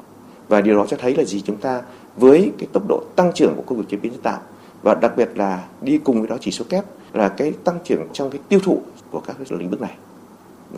Và điều đó cho thấy là gì? Chúng ta với cái tốc độ tăng trưởng của công nghiệp chế biến chế tạo và đặc biệt là đi cùng với đó chỉ số kép là cái tăng trưởng trong cái tiêu thụ của các cái lĩnh vực này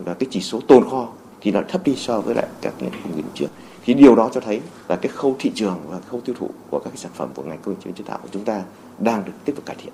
và cái chỉ số tồn kho thì nó thấp đi so với lại các nền công nghiệp trước thì điều đó cho thấy là cái khâu thị trường và khâu tiêu thụ của các cái sản phẩm của ngành công nghiệp chế biến chế tạo của chúng ta đang được tiếp tục cải thiện.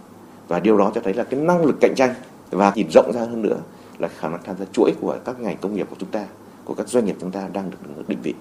Và điều đó cho thấy là cái năng lực cạnh tranh và nhìn rộng ra hơn nữa là khả năng tham gia chuỗi của các ngành công nghiệp của chúng ta, của các doanh nghiệp chúng ta đang được định vị.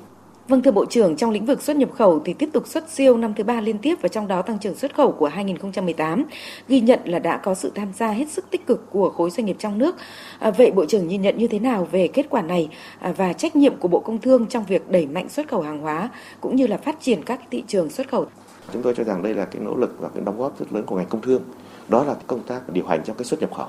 Vâng thưa Bộ trưởng, trong lĩnh vực xuất nhập khẩu thì tiếp tục xuất siêu năm thứ ba liên tiếp và trong đó tăng trưởng xuất khẩu của 2018 ghi nhận là đã có sự tham gia hết sức tích cực của khối doanh nghiệp trong nước. À, vậy Bộ trưởng nhìn nhận như thế nào về kết quả này à, và trách nhiệm của Bộ Công Thương trong việc đẩy mạnh xuất khẩu hàng hóa cũng như là phát triển các thị trường xuất khẩu? Chúng tôi cho rằng đây là cái nỗ lực và cái đóng góp rất lớn của ngành công thương. Đó là công tác điều hành trong cái xuất nhập khẩu.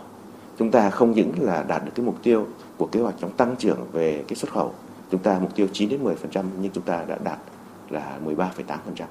Chúng ta không những là đạt được cái mục tiêu của kế hoạch trong tăng trưởng về cái xuất khẩu chúng ta mục tiêu 9 đến 10% nhưng chúng ta đã đạt là 13,8%.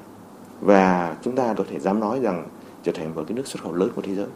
Và chúng ta có thể dám nói rằng trở thành một cái nước xuất khẩu lớn của thế giới.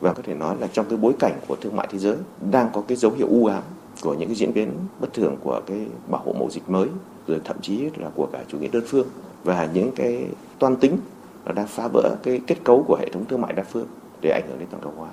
Và có thể nói là trong cái bối cảnh của thương mại thế giới đang có cái dấu hiệu u ám của những cái diễn biến bất thường của cái bảo hộ mậu dịch mới rồi thậm chí là của cả chủ nghĩa đơn phương và những cái toan tính nó đang phá vỡ cái kết cấu của hệ thống thương mại đa phương để ảnh hưởng đến toàn cầu hóa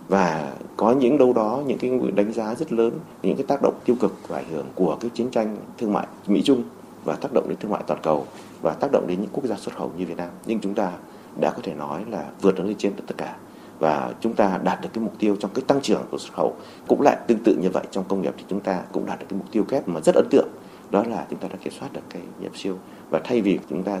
và có những đâu đó, những cái đánh giá rất lớn, những cái tác động tiêu cực và ảnh hưởng của cái chiến tranh thương mại Mỹ Trung và tác động đến thương mại toàn cầu và tác động đến những quốc gia xuất khẩu như Việt Nam. Nhưng chúng ta đã có thể nói là vượt nó lên trên tất cả. Và chúng ta đạt được cái mục tiêu trong cái tăng trưởng của xuất khẩu cũng lại tương tự như vậy trong công nghiệp thì chúng ta cũng đạt được cái mục tiêu kép mà rất ấn tượng. Đó là chúng ta đã kiểm soát được cái nhập siêu. Và thay vì chúng ta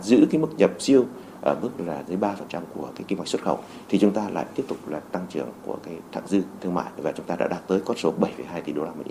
giữ cái mức nhập siêu ở mức là dưới 3% của cái kim ngạch xuất khẩu thì chúng ta lại tiếp tục là tăng trưởng của cái thặng dư thương mại và chúng ta đã đạt tới con số 7,2 tỷ đô la Mỹ.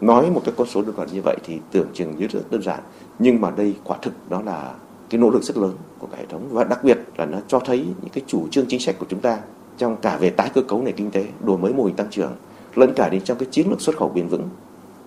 Nói một cái con số đơn giản như vậy thì tưởng chừng như rất đơn giản nhưng mà đây quả thực đó là cái nỗ lực rất lớn của cả hệ thống và đặc biệt là nó cho thấy những cái chủ trương chính sách của chúng ta trong cả về tái cơ cấu nền kinh tế, đổi mới mô hình tăng trưởng lẫn cả đến trong cái chiến lược xuất khẩu bền vững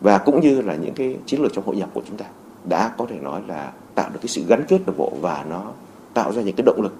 và cũng như là những cái chiến lược trong hội nhập của chúng ta đã có thể nói là tạo được cái sự gắn kết đồng bộ và nó tạo ra những cái động lực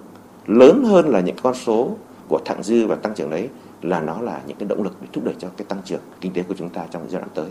lớn hơn là những con số của thặng dư và tăng trưởng đấy, là nó là những cái động lực để thúc đẩy cho cái tăng trưởng kinh tế của chúng ta trong giai đoạn tới.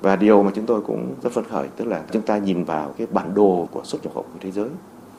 Và điều mà chúng tôi cũng rất phấn khởi, tức là chúng ta nhìn vào cái bản đồ của xuất nhập khẩu của thế giới,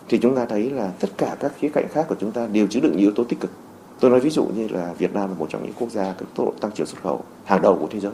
thì chúng ta thấy là tất cả các khía cạnh khác của chúng ta đều chứa đựng những yếu tố tích cực. Tôi nói ví dụ như là Việt Nam là một trong những quốc gia có tốc độ tăng trưởng xuất khẩu hàng đầu của thế giới.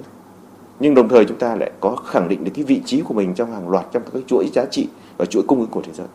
Nhưng đồng thời chúng ta lại có khẳng định được cái vị trí của mình trong hàng loạt trong các chuỗi giá trị và chuỗi cung ứng của thế giới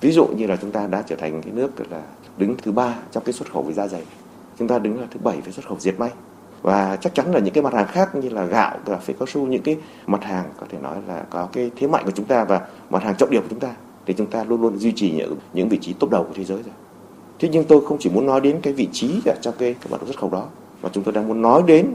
ví dụ như là chúng ta đã trở thành cái nước là đứng thứ ba trong cái xuất khẩu về da dày. Chúng ta đứng là thứ bảy về xuất khẩu diệt may. Và chắc chắn là những cái mặt hàng khác như là gạo cà phê cao su những cái mặt hàng có thể nói là có cái thế mạnh của chúng ta và mặt hàng trọng điểm của chúng ta thì chúng ta luôn luôn duy trì những những vị trí top đầu của thế giới rồi. Thế nhưng tôi không chỉ muốn nói đến cái vị trí ở trong cái, cái bản đồ xuất khẩu đó mà chúng tôi đang muốn nói đến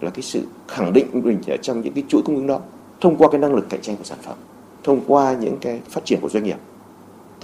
là cái sự khẳng định mình ở trong những cái chuỗi cung ứng đó thông qua cái năng lực cạnh tranh của sản phẩm thông qua những cái phát triển của doanh nghiệp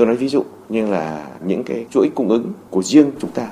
tôi nói ví dụ như là những cái chuỗi cung ứng của riêng chúng ta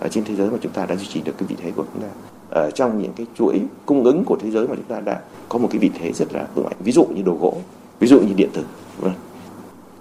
ở trên thế giới mà chúng ta đã duy trì được cái vị thế của chúng ta. Ở trong những cái chuỗi cung ứng của thế giới mà chúng ta đã có một cái vị thế rất là vững mạnh. Ví dụ như đồ gỗ, ví dụ như điện tử vâng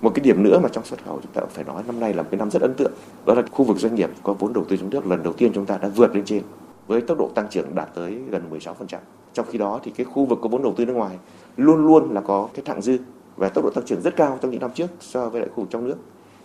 một cái điểm nữa mà trong xuất khẩu chúng ta cũng phải nói, năm nay là một cái năm rất ấn tượng. Đó là khu vực doanh nghiệp có vốn đầu tư trong nước lần đầu tiên chúng ta đã vượt lên trên với tốc độ tăng trưởng đạt tới gần 16%. Trong khi đó thì cái khu vực có vốn đầu tư nước ngoài luôn luôn là có cái thặng dư và tốc độ tăng trưởng rất cao trong những năm trước so với lại khu vực trong nước.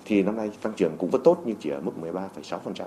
Thì năm nay tăng trưởng cũng vẫn tốt nhưng chỉ ở mức 13,6%.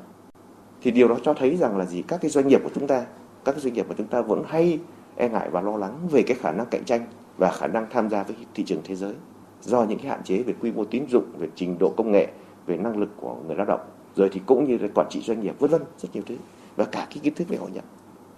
Thì điều đó cho thấy rằng là gì? Các cái doanh nghiệp của chúng ta, các cái doanh nghiệp của chúng ta vẫn hay e ngại và lo lắng về cái khả năng cạnh tranh và khả năng tham gia với thị trường thế giới do những cái hạn chế về quy mô tín dụng, về trình độ công nghệ, về năng lực của người lao động, rồi thì cũng như là quản trị doanh nghiệp vân vân rất nhiều thứ. Và cả cái kiến thức về hội nhập.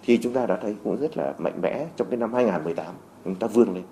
Thì chúng ta đã thấy cũng rất là mạnh mẽ trong cái năm 2018 chúng ta vươn lên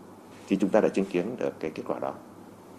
thì chúng ta đã chứng kiến được cái kết quả đó.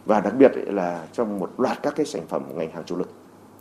Và đặc biệt là trong một loạt các cái sản phẩm ngành hàng chủ lực,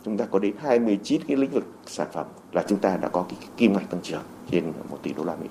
chúng ta có đến 29 cái lĩnh vực sản phẩm là chúng ta đã có cái kim ngạch tăng trưởng trên 1 tỷ đô la Mỹ.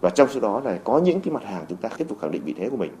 Và trong số đó là có những cái mặt hàng chúng ta tiếp tục khẳng định vị thế của mình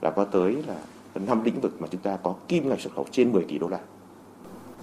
là có tới là năm lĩnh vực mà chúng ta có kim ngạch xuất khẩu trên 10 tỷ đô la.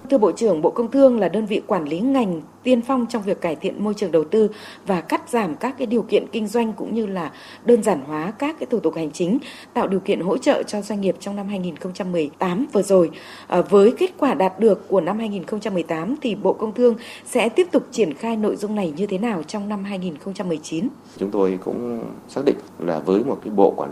Thưa Bộ trưởng, Bộ Công Thương là đơn vị quản lý ngành tiên phong trong việc cải thiện môi trường đầu tư và cắt giảm các cái điều kiện kinh doanh cũng như là đơn giản hóa các cái thủ tục hành chính, tạo điều kiện hỗ trợ cho doanh nghiệp trong năm 2018 vừa rồi. À, với kết quả đạt được của năm 2018 thì Bộ Công Thương sẽ tiếp tục triển khai nội dung này như thế nào trong năm 2019? Chúng tôi cũng xác định là với một cái bộ quản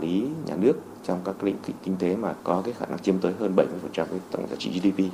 lý nhà nước trong các lĩnh vực kinh tế mà có cái khả năng chiếm tới hơn 70% cái tổng giá trị GDP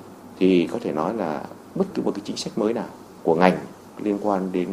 thì có thể nói là bất cứ một cái chính sách mới nào của ngành liên quan đến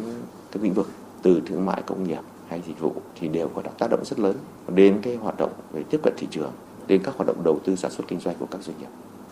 các lĩnh vực từ thương mại, công nghiệp hay dịch vụ thì đều có tác động rất lớn đến cái hoạt động về tiếp cận thị trường, đến các hoạt động đầu tư sản xuất kinh doanh của các doanh nghiệp.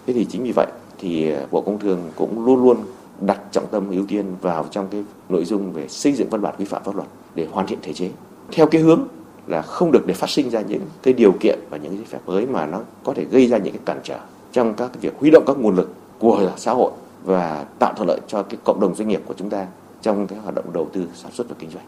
Thế thì chính vì vậy thì à, bộ công thương cũng luôn luôn đặt trọng tâm, ưu tiên vào trong cái nội dung về xây dựng văn bản quy phạm pháp luật để hoàn thiện thể chế. Theo cái hướng là không được để phát sinh ra những cái điều kiện và những giấy phép mới mà nó có thể gây ra những cái cản trở trong các cái việc huy động các nguồn lực của xã hội và tạo thuận lợi cho cái cộng đồng doanh nghiệp của chúng ta trong cái hoạt động đầu tư sản xuất và kinh doanh.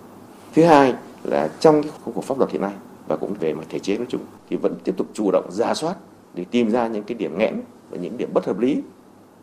Thứ hai là trong cái khung khổ pháp luật hiện nay và cũng về mặt thể chế nói chung thì vẫn tiếp tục chủ động ra soát để tìm ra những cái điểm nghẽn và những điểm bất hợp lý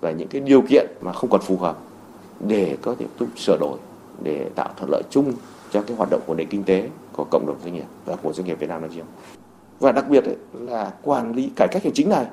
và những cái điều kiện mà không còn phù hợp để có thể tiếp tục sửa đổi để tạo thuận lợi chung cho cái hoạt động của nền kinh tế của cộng đồng doanh nghiệp và của doanh nghiệp Việt Nam nói riêng. Và đặc biệt ấy, là quản lý cải cách hành chính này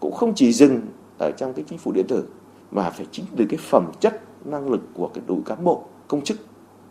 cũng không chỉ dừng ở trong cái chính phủ điện tử mà phải chính từ cái phẩm chất năng lực của cái đội cán bộ công chức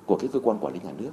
của cái cơ quan quản lý nhà nước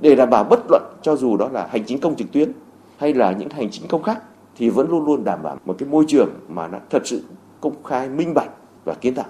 để đảm bảo bất luận cho dù đó là hành chính công trực tuyến hay là những hành chính công khác thì vẫn luôn luôn đảm bảo một cái môi trường mà nó thật sự công khai minh bạch và kiến tạo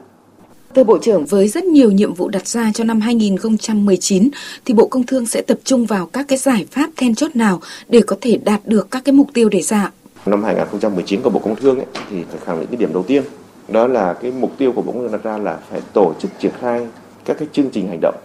Thưa Bộ trưởng, với rất nhiều nhiệm vụ đặt ra cho năm 2019 thì Bộ Công Thương sẽ tập trung vào các cái giải pháp then chốt nào để có thể đạt được các cái mục tiêu đề ra? Năm 2019 của Bộ Công Thương ấy, thì phải khẳng định cái điểm đầu tiên đó là cái mục tiêu của Bộ Công Thương đặt ra là phải tổ chức triển khai các cái chương trình hành động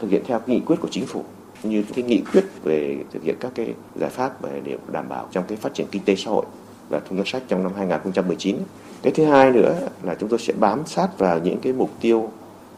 thực hiện theo nghị quyết của chính phủ như cái nghị quyết về thực hiện các cái giải pháp về để đảm bảo trong cái phát triển kinh tế xã hội và thu ngân sách trong năm 2019. Cái thứ hai nữa là chúng tôi sẽ bám sát vào những cái mục tiêu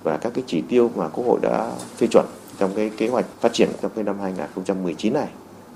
và các cái chỉ tiêu mà Quốc hội đã phê chuẩn trong cái kế hoạch phát triển trong cái năm 2019 này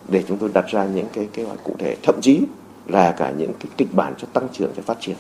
để chúng tôi đặt ra những cái kế hoạch cụ thể thậm chí là cả những cái kịch bản cho tăng trưởng, cho phát triển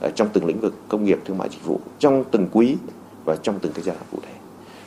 ở trong từng lĩnh vực công nghiệp, thương mại dịch vụ, trong từng quý và trong từng cái giai đoạn cụ thể.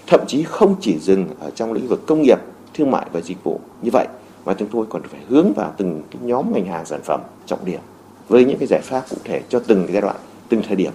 Thậm chí không chỉ dừng ở trong lĩnh vực công nghiệp, thương mại và dịch vụ như vậy, mà chúng tôi còn phải hướng vào từng cái nhóm ngành hàng sản phẩm trọng điểm với những cái giải pháp cụ thể cho từng cái giai đoạn, từng thời điểm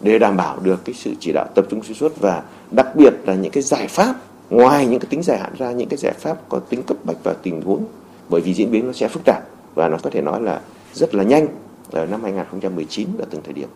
để đảm bảo được cái sự chỉ đạo tập trung xuyên suốt và đặc biệt là những cái giải pháp, ngoài những cái tính dài hạn ra, những cái giải pháp có tính cấp bách và tình huống. Bởi vì diễn biến nó sẽ phức tạp và nó có thể nói là rất là nhanh ở năm 2019 ở từng thời điểm.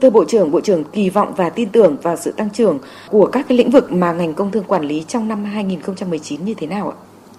Thưa Bộ trưởng, Bộ trưởng kỳ vọng và tin tưởng vào sự tăng trưởng của các cái lĩnh vực mà ngành công thương quản lý trong năm 2019 như thế nào ạ?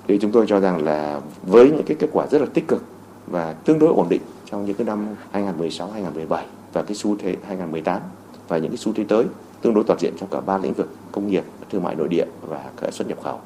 Thì chúng tôi cho rằng là với những cái kết quả rất là tích cực và tương đối ổn định trong những cái năm 2016, 2017 và cái xu thế 2018 và những cái xu thế tới tương đối toàn diện trong cả ba lĩnh vực công nghiệp, thương mại nội địa và xuất nhập khẩu.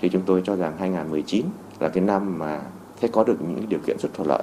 Thì chúng tôi cho rằng 2019 là cái năm mà sẽ có được những điều kiện rất thuận lợi,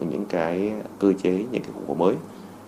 những cái cơ chế, những cái khủng hoảng mới,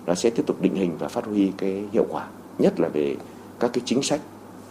nó sẽ tiếp tục định hình và phát huy cái hiệu quả, nhất là về các cái chính sách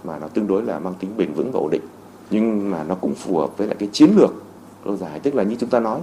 mà nó tương đối là mang tính bền vững và ổn định. Nhưng mà nó cũng phù hợp với lại cái chiến lược lâu dài. Tức là như chúng ta nói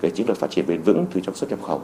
về chiến lược phát triển bền vững từ trong xuất nhập khẩu,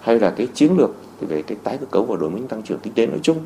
hay là cái chiến lược về cái tái cơ cấu và đổi mới tăng trưởng kinh tế nói chung,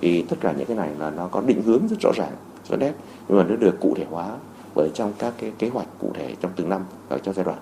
thì tất cả những cái này là nó có định hướng rất rõ ràng rõ nét, nhưng mà nó được cụ thể hóa ở trong các cái kế hoạch cụ thể trong từng năm ở trong giai đoạn.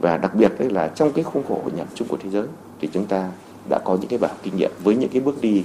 Và đặc biệt đấy là trong cái khuôn khổ hội nhập chung của thế giới thì chúng ta đã có những cái bài kinh nghiệm với những cái bước đi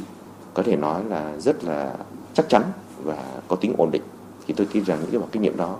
có thể nói là rất là chắc chắn và có tính ổn định. Thì tôi tin rằng những cái bài kinh nghiệm đó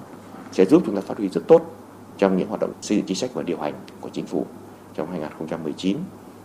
sẽ giúp chúng ta phát huy rất tốt trong những hoạt động xây dựng chính sách và điều hành của chính phủ trong 2019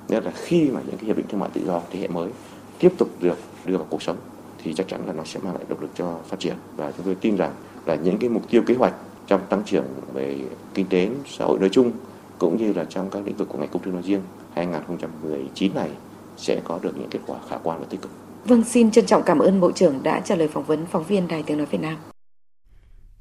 nhất là khi mà những cái hiệp định thương mại tự do thế hệ mới tiếp tục được đưa vào cuộc sống thì chắc chắn là nó sẽ mang lại động lực cho phát triển. Và chúng tôi tin rằng là những cái mục tiêu kế hoạch trong tăng trưởng về kinh tế xã hội nói chung cũng như là trong các lĩnh vực của ngành công thương nói riêng 2019 này sẽ có được những kết quả khả quan và tích cực. Vâng, xin trân trọng cảm ơn Bộ trưởng đã trả lời phỏng vấn phóng viên Đài Tiếng Nói Việt Nam.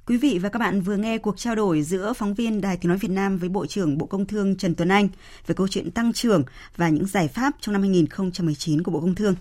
Quý vị và các bạn vừa nghe cuộc trao đổi giữa phóng viên Đài Tiếng Nói Việt Nam với Bộ trưởng Bộ Công Thương Trần Tuấn Anh về câu chuyện tăng trưởng và những giải pháp trong năm 2019 của Bộ Công Thương.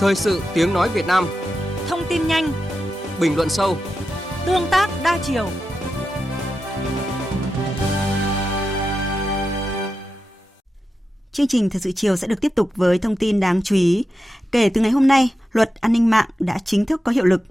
Thời sự tiếng nói Việt Nam Thông tin nhanh Bình luận sâu Tương tác đa chiều Chương trình Thời sự chiều sẽ được tiếp tục với thông tin đáng chú ý. Kể từ ngày hôm nay, luật an ninh mạng đã chính thức có hiệu lực.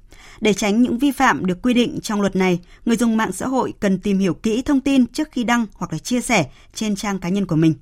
Để tránh những vi phạm được quy định trong luật này, người dùng mạng xã hội cần tìm hiểu kỹ thông tin trước khi đăng hoặc là chia sẻ trên trang cá nhân của mình.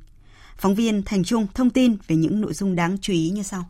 Phóng viên Thành Trung thông tin về những nội dung đáng chú ý như sau.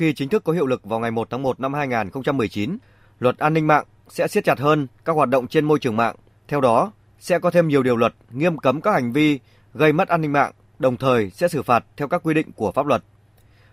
Khi chính thức có hiệu lực vào ngày 1 tháng 1 năm 2019, luật an ninh mạng sẽ siết chặt hơn các hoạt động trên môi trường mạng. Theo đó, sẽ có thêm nhiều điều luật nghiêm cấm các hành vi gây mất an ninh mạng, đồng thời sẽ xử phạt theo các quy định của pháp luật.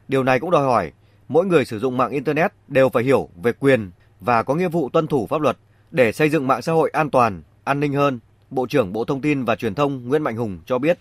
Điều này cũng đòi hỏi mỗi người sử dụng mạng internet đều phải hiểu về quyền và có nghĩa vụ tuân thủ pháp luật để xây dựng mạng xã hội an toàn, an ninh hơn. Bộ trưởng Bộ Thông tin và Truyền thông Nguyễn Mạnh Hùng cho biết.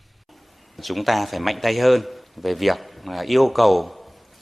Chúng ta phải mạnh tay hơn về việc à, yêu cầu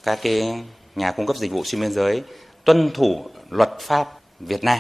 các cái nhà cung cấp dịch vụ xuyên biên giới tuân thủ luật pháp Việt Nam,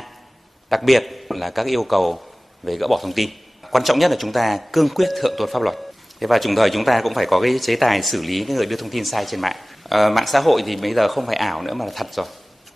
đặc biệt là các yêu cầu về gỡ bỏ thông tin. Quan trọng nhất là chúng ta cương quyết thượng tôn pháp luật. Thế và đồng thời chúng ta cũng phải có cái chế tài xử lý những người đưa thông tin sai trên mạng. À, mạng xã hội thì bây giờ không phải ảo nữa mà là thật rồi.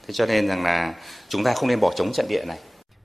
Thế cho nên rằng là chúng ta không nên bỏ trống trận địa này.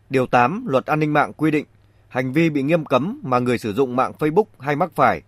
Điều 8 Luật An ninh mạng quy định hành vi bị nghiêm cấm mà người sử dụng mạng Facebook hay mắc phải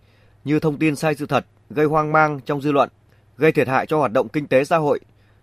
như thông tin sai sự thật, gây hoang mang trong dư luận, gây thiệt hại cho hoạt động kinh tế xã hội,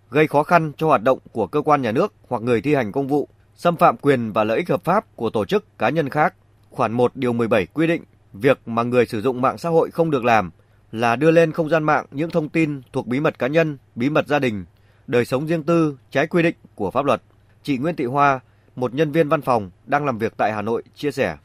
gây khó khăn cho hoạt động của cơ quan nhà nước hoặc người thi hành công vụ, xâm phạm quyền và lợi ích hợp pháp của tổ chức cá nhân khác. Khoản 1 điều 17 quy định việc mà người sử dụng mạng xã hội không được làm là đưa lên không gian mạng những thông tin thuộc bí mật cá nhân, bí mật gia đình, đời sống riêng tư trái quy định của pháp luật. Chị Nguyễn Thị Hoa, một nhân viên văn phòng đang làm việc tại Hà Nội chia sẻ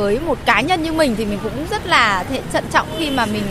với một cá nhân như mình thì mình cũng rất là thận trọng khi mà mình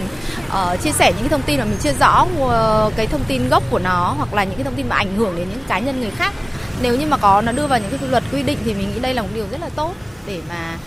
uh, chia sẻ những cái thông tin mà mình chưa rõ uh, cái thông tin gốc của nó hoặc là những cái thông tin mà ảnh hưởng đến những cá nhân người khác. Nếu như mà có nó đưa vào những cái luật quy định thì mình nghĩ đây là một điều rất là tốt để mà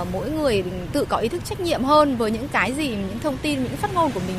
uh, mỗi người tự có ý thức trách nhiệm hơn với những cái gì những thông tin những phát ngôn của mình.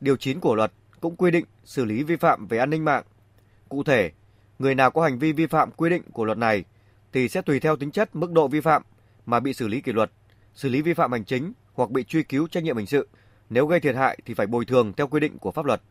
Điều 9 của luật cũng quy định xử lý vi phạm về an ninh mạng. Cụ thể, người nào có hành vi vi phạm quy định của luật này thì sẽ tùy theo tính chất mức độ vi phạm mà bị xử lý kỷ luật, xử lý vi phạm hành chính hoặc bị truy cứu trách nhiệm hình sự. Nếu gây thiệt hại thì phải bồi thường theo quy định của pháp luật.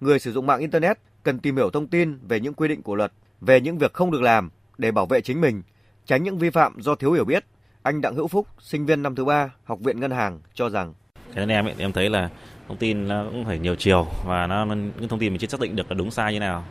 Người sử dụng mạng internet cần tìm hiểu thông tin về những quy định của luật, về những việc không được làm để bảo vệ chính mình, tránh những vi phạm do thiếu hiểu biết. Anh Đặng Hữu Phúc, sinh viên năm thứ ba, học viện ngân hàng cho rằng "thế nên em ấy, em thấy là thông tin nó cũng phải nhiều chiều và nó những thông tin mình chưa xác định được là đúng sai như nào.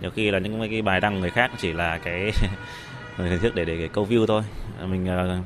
Nhiều khi là những cái bài đăng người khác chỉ là cái hình thức để để, để câu view thôi. Mình ờ,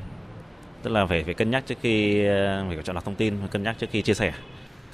tức là phải phải cân nhắc trước khi ờ, phải chọn lọc thông tin, cân nhắc trước khi chia sẻ.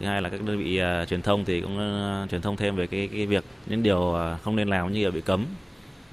Thứ hai là các đơn vị uh, truyền thông thì cũng uh, truyền thông thêm về cái cái việc những điều uh, không nên làm như là bị cấm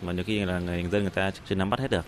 mà nhiều khi là người dân người ta chưa nắm bắt hết được.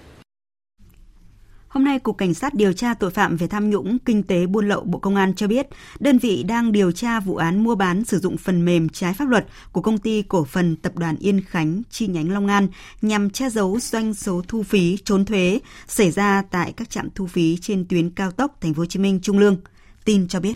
Hôm nay, Cục Cảnh sát điều tra tội phạm về tham nhũng, kinh tế, buôn lậu Bộ Công an cho biết, đơn vị đang điều tra vụ án mua bán sử dụng phần mềm trái pháp luật của công ty cổ phần tập đoàn Yên Khánh chi nhánh Long An nhằm che giấu doanh số thu phí trốn thuế xảy ra tại các trạm thu phí trên tuyến cao tốc Thành phố Hồ Chí Minh Trung Lương. Tin cho biết.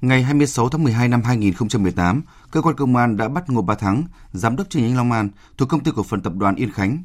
Ngày 26 tháng 12 năm 2018, cơ quan công an đã bắt Ngô Ba Thắng, giám đốc chi nhánh Long An thuộc công ty cổ phần tập đoàn Yên Khánh,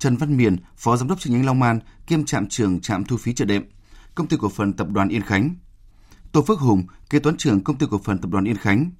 Trần Văn Miền, phó giám đốc chi nhánh Long An kiêm trạm trưởng trạm thu phí chợ đệm, công ty cổ phần tập đoàn Yên Khánh. Tô Phước Hùng, kế toán trưởng công ty cổ phần tập đoàn Yên Khánh.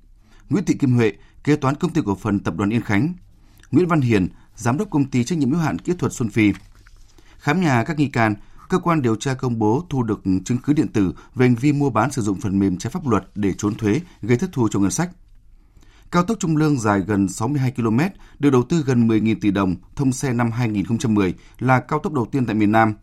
Nguyễn Thị Kim Huệ, kế toán công ty cổ phần tập đoàn Yên Khánh. Nguyễn Văn Hiền, giám đốc công ty trách nhiệm hữu hạn kỹ thuật Xuân Phi. Khám nhà các nghi can, cơ quan điều tra công bố thu được chứng cứ điện tử về hành vi mua bán sử dụng phần mềm trái pháp luật để trốn thuế, gây thất thu cho ngân sách. Cao tốc Trung Lương dài gần 62 km, được đầu tư gần 10.000 tỷ đồng, thông xe năm 2010, là cao tốc đầu tiên tại miền Nam.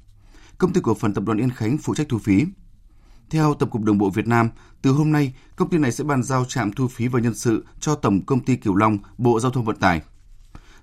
Công ty cổ phần tập đoàn Yên Khánh phụ trách thu phí. Theo Tổng cục Đường bộ Việt Nam, từ hôm nay, công ty này sẽ bàn giao trạm thu phí và nhân sự cho Tổng công ty Kiều Long, Bộ Giao thông Vận tải.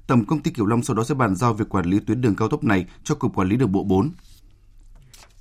Tổng công ty Kiều Long sau đó sẽ bàn giao việc quản lý tuyến đường cao tốc này cho Cục Quản lý Đường bộ 4.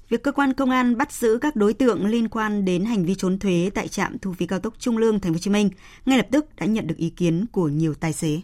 Việc cơ quan công an bắt giữ các đối tượng liên quan đến hành vi trốn thuế tại trạm thu phí cao tốc Trung Lương Thành phố Hồ Chí Minh ngay lập tức đã nhận được ý kiến của nhiều tài xế.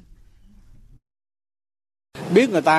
Biết người ta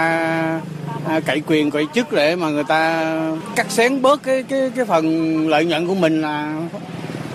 à, cậy quyền cậy chức để mà người ta cắt xén bớt cái cái cái phần lợi nhuận của mình là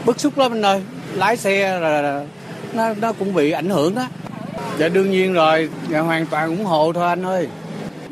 bức xúc lắm anh ơi. Lái xe là nó nó cũng bị ảnh hưởng đó. Dạ đương nhiên rồi, dạ, hoàn toàn ủng hộ thôi anh ơi.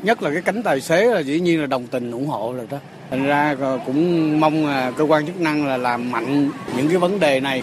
Nhất là cái cánh tài xế là dĩ nhiên là đồng tình ủng hộ rồi đó. Thành ra cũng mong cơ quan chức năng là làm mạnh những cái vấn đề này.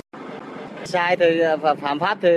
sai thì ờ, phạm pháp thì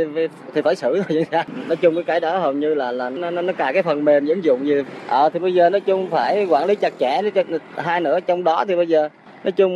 thì phải xử thôi nói chung cái cái đó hầu như là là nó nó, nó cài cái phần mềm ứng dụng gì. Ờ à, thì bây giờ nói chung phải quản lý chặt chẽ hai nữa trong đó thì bây giờ nói chung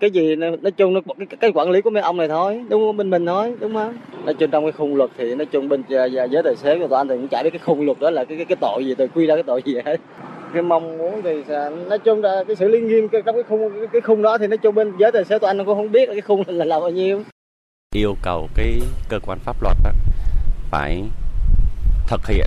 cái gì nói chung nó cái, cái quản lý của mấy ông này thôi đúng không? Bên mình thôi đúng không? Nói chung trong cái khung luật thì nói chung bên ờ, giới tài xế của tụi anh thì cũng chả biết cái khung luật đó là cái cái, cái tội gì tôi quy ra cái tội gì hết cái mong muốn thì nói chung là cái xử lý nghiêm trong cái khung cái, khung đó thì nói chung bên giới tài xế tụi anh cũng không biết cái khung là, là bao nhiêu. Yêu cầu cái cơ quan pháp luật đó, phải thực hiện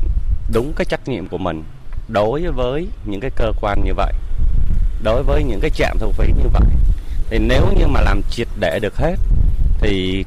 đúng cái trách nhiệm của mình đối với những cái cơ quan như vậy đối với những cái trạm thu phí như vậy. Thì nếu như mà làm triệt để được hết thì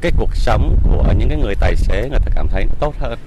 cái cuộc sống của những cái người tài xế người ta cảm thấy nó tốt hơn.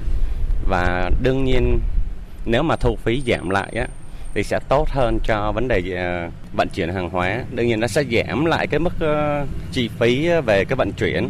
Và đương nhiên nếu mà thu phí giảm lại á thì sẽ tốt hơn cho vấn đề ờ, vận chuyển hàng hóa đương nhiên nó sẽ giảm lại cái mức ờ, chi phí ờ, về cái vận chuyển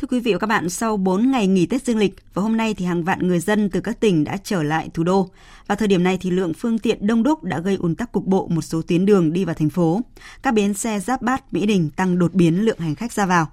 Thưa quý vị và các bạn, sau 4 ngày nghỉ Tết Dương lịch và hôm nay thì hàng vạn người dân từ các tỉnh đã trở lại thủ đô. Vào thời điểm này thì lượng phương tiện đông đúc đã gây ùn tắc cục bộ một số tuyến đường đi vào thành phố. Các bến xe Giáp Bát, Mỹ Đình tăng đột biến lượng hành khách ra vào.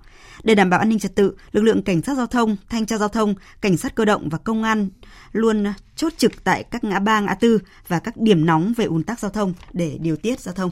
Để đảm bảo an ninh trật tự, lực lượng cảnh sát giao thông, thanh tra giao thông, cảnh sát cơ động và công an luôn ờ, chốt trực tại các ngã ba, ngã tư và các điểm nóng về ùn tắc giao thông để điều tiết giao thông.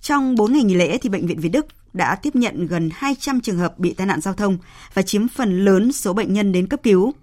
Trong 4 ngày nghỉ lễ thì bệnh viện Việt Đức đã tiếp nhận gần 200 trường hợp bị tai nạn giao thông và chiếm phần lớn số bệnh nhân đến cấp cứu.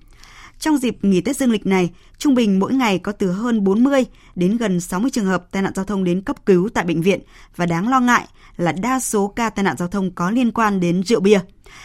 Trong dịp nghỉ Tết Dương lịch này, trung bình mỗi ngày có từ hơn 40 đến gần 60 trường hợp tai nạn giao thông đến cấp cứu tại bệnh viện và đáng lo ngại là đa số ca tai nạn giao thông có liên quan đến rượu bia,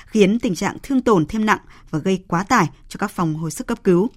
khiến tình trạng thương tổn thêm nặng và gây quá tải cho các phòng hồi sức cấp cứu.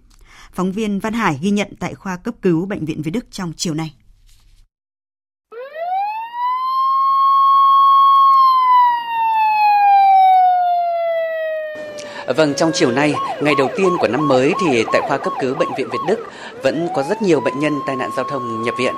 Phóng viên Văn Hải ghi nhận tại khoa cấp cứu Bệnh viện Việt Đức trong chiều nay. Vâng, trong chiều nay, ngày đầu tiên của năm mới thì tại khoa cấp cứu bệnh viện Việt Đức vẫn có rất nhiều bệnh nhân tai nạn giao thông nhập viện.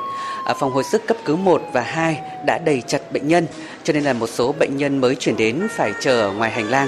À, phòng hồi sức cấp cứu 1 và 2 đã đầy chặt bệnh nhân, cho nên là một số bệnh nhân mới chuyển đến phải chờ ở ngoài hành lang.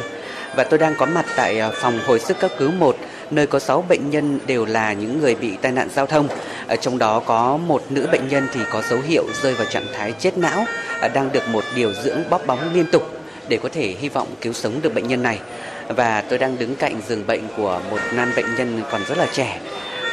Và tôi đang có mặt tại à, phòng hồi sức cấp cứu 1 nơi có 6 bệnh nhân đều là những người bị tai nạn giao thông. Ở trong đó có một nữ bệnh nhân thì có dấu hiệu rơi vào trạng thái chết não, à, đang được một điều dưỡng bóp bóng liên tục để có thể hy vọng cứu sống được bệnh nhân này. Và tôi đang đứng cạnh giường bệnh của một nam bệnh nhân còn rất là trẻ.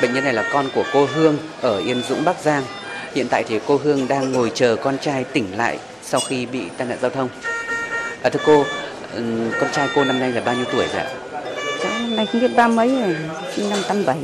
Bệnh nhân này là con của cô Hương ở Yên Dũng, Bắc Giang. Hiện tại thì cô Hương đang ngồi chờ con trai tỉnh lại sau khi bị tai nạn giao thông. À, thưa cô, con trai cô năm nay là bao nhiêu tuổi rồi ạ? Cháu năm nay không biết ba mấy rồi, sinh năm 87.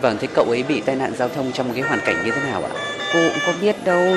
Vâng, thế cậu ấy bị tai nạn giao thông trong một cái hoàn cảnh như thế nào ạ? Cô cũng có biết đâu,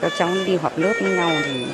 các cháu đi họp lớp với nhau thì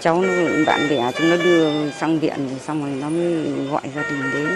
cháu bạn bè chúng nó đưa sang viện xong rồi nó mới gọi gia đình đến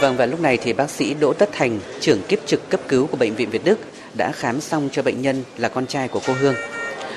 Vâng và lúc này thì bác sĩ Đỗ Tất Thành, trưởng kiếp trực cấp cứu của bệnh viện Việt Đức đã khám xong cho bệnh nhân là con trai của cô Hương.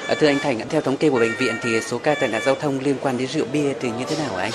À, thưa anh Thành, theo thống kê của bệnh viện thì số ca tai nạn giao thông liên quan đến rượu bia thì như thế nào anh?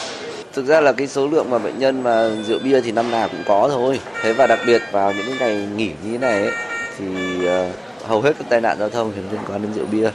Thực ra là cái số lượng mà bệnh nhân mà rượu bia thì năm nào cũng có thôi. Thế và đặc biệt vào những cái ngày nghỉ như thế này ấy, thì uh, hầu hết các tai nạn giao thông thì liên quan đến rượu bia.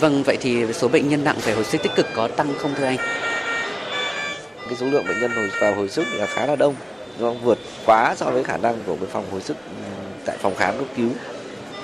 Vâng, vậy thì số bệnh nhân nặng phải hồi sức tích cực có tăng không thưa anh? Cái số lượng bệnh nhân hồi vào hồi sức là khá là đông, nó vượt quá so với khả năng của cái phòng hồi sức tại phòng khám cấp cứu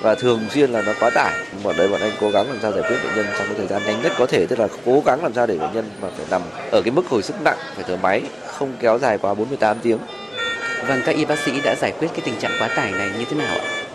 và thường xuyên là nó quá tải. Bọn đấy bọn anh cố gắng làm sao giải quyết bệnh nhân trong cái thời gian nhanh nhất có thể, tức là cố gắng làm sao để bệnh nhân mà phải nằm ở cái mức hồi sức nặng, phải thở máy, không kéo dài quá 48 tiếng. Vâng, các y bác sĩ đã giải quyết cái tình trạng quá tải này như thế nào ạ?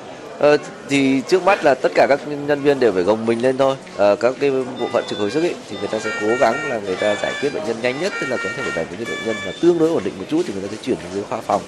Ờ, thì trước mắt là tất cả các nhân viên đều phải gồng mình lên thôi. Ờ, các cái bộ phận trực hồi sức ấy, thì người ta sẽ cố gắng là người ta giải quyết bệnh nhân nhanh nhất, tức là có thể là những cái bệnh nhân là tương đối ổn định một chút thì người ta sẽ chuyển đến khoa phòng.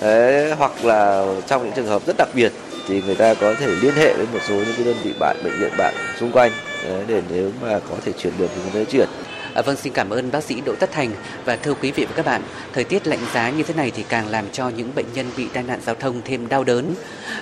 Thế, hoặc là trong những trường hợp rất đặc biệt thì người ta có thể liên hệ với một số những cái đơn vị bạn bệnh viện bạn xung quanh đấy, để nếu mà có thể chuyển được thì người ta chuyển. À, vâng, xin cảm ơn bác sĩ Đỗ Tất Thành và thưa quý vị và các bạn, thời tiết lạnh giá như thế này thì càng làm cho những bệnh nhân bị tai nạn giao thông thêm đau đớn.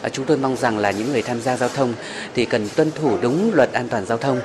À, chúng tôi mong rằng là những người tham gia giao thông thì cần tuân thủ đúng luật an toàn giao thông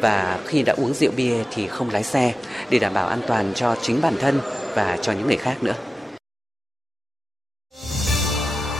và khi đã uống rượu bia thì không lái xe để đảm bảo an toàn cho chính bản thân và cho những người khác nữa.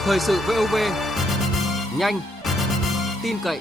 Thời sự VOV nhanh, tin cậy,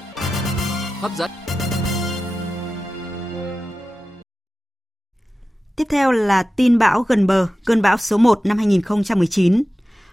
hấp dẫn. Tiếp theo là tin bão gần bờ, cơn bão số 1 năm 2019.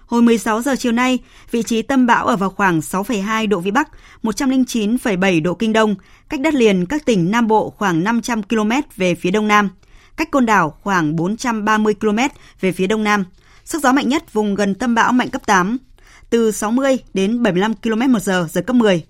Hồi 16 giờ chiều nay, vị trí tâm bão ở vào khoảng 6,2 độ Vĩ Bắc, 109,7 độ Kinh Đông, cách đất liền các tỉnh Nam Bộ khoảng 500 km về phía Đông Nam, cách côn đảo khoảng 430 km về phía Đông Nam. Sức gió mạnh nhất vùng gần tâm bão mạnh cấp 8, từ 60 đến 75 km một giờ, giật cấp 10.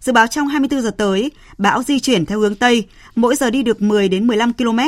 Dự báo trong 24 giờ tới, bão di chuyển theo hướng Tây, mỗi giờ đi được 10 đến 15 km.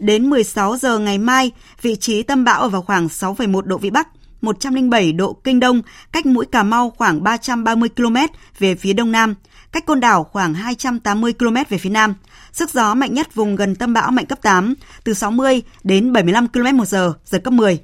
Đến 16 giờ ngày mai, vị trí tâm bão ở vào khoảng 6,1 độ Vĩ Bắc, 107 độ Kinh Đông, cách mũi Cà Mau khoảng 330 km về phía Đông Nam, cách Côn Đảo khoảng 280 km về phía Nam. Sức gió mạnh nhất vùng gần tâm bão mạnh cấp 8, từ 60 đến 75 km một giờ, giật cấp 10.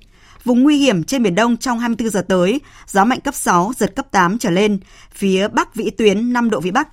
Vùng nguy hiểm trên Biển Đông trong 24 giờ tới, gió mạnh cấp 6, giật cấp 8 trở lên, phía Bắc vĩ tuyến 5 độ Vĩ Bắc.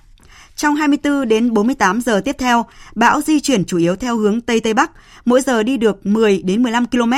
Trong 24 đến 48 giờ tiếp theo, bão di chuyển chủ yếu theo hướng Tây Tây Bắc, mỗi giờ đi được 10 đến 15 km.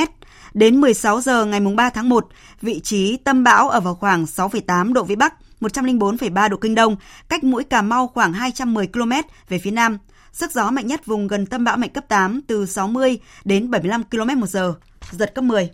Đến 16 giờ ngày 3 tháng 1, vị trí tâm bão ở vào khoảng 6,8 độ Vĩ Bắc, 104,3 độ Kinh Đông, cách mũi Cà Mau khoảng 210 km về phía Nam. Sức gió mạnh nhất vùng gần tâm bão mạnh cấp 8 từ 60 đến 75 km một giờ, giật cấp 10.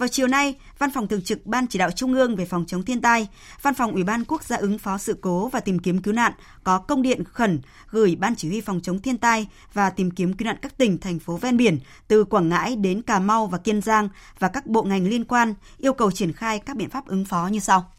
Vào chiều nay, Văn phòng Thường trực Ban Chỉ đạo Trung ương về phòng chống thiên tai, Văn phòng Ủy ban Quốc gia ứng phó sự cố và tìm kiếm cứu nạn có công điện khẩn gửi Ban Chỉ huy phòng chống thiên tai và tìm kiếm cứu nạn các tỉnh, thành phố ven biển từ Quảng Ngãi đến Cà Mau và Kiên Giang và các bộ ngành liên quan yêu cầu triển khai các biện pháp ứng phó như sau.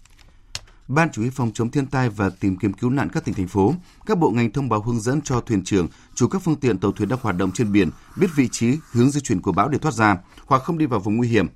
Ban Chỉ huy phòng chống thiên tai và tìm kiếm cứu nạn các tỉnh thành phố, các bộ ngành thông báo hướng dẫn cho thuyền trưởng, chủ các phương tiện tàu thuyền đang hoạt động trên biển biết vị trí, hướng di chuyển của bão để thoát ra hoặc không đi vào vùng nguy hiểm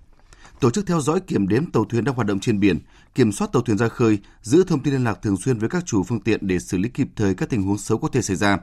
tổ chức theo dõi kiểm đếm tàu thuyền đang hoạt động trên biển, kiểm soát tàu thuyền ra khơi, giữ thông tin liên lạc thường xuyên với các chủ phương tiện để xử lý kịp thời các tình huống xấu có thể xảy ra.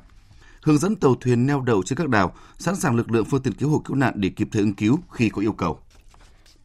Hướng dẫn tàu thuyền neo đậu trên các đảo, sẵn sàng lực lượng phương tiện cứu hộ cứu nạn để kịp thời ứng cứu khi có yêu cầu.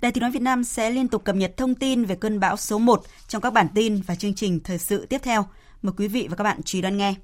Đài Tiếng nói Việt Nam sẽ liên tục cập nhật thông tin về cơn bão số 1 trong các bản tin và chương trình thời sự tiếp theo. Mời quý vị và các bạn chú ý đón nghe.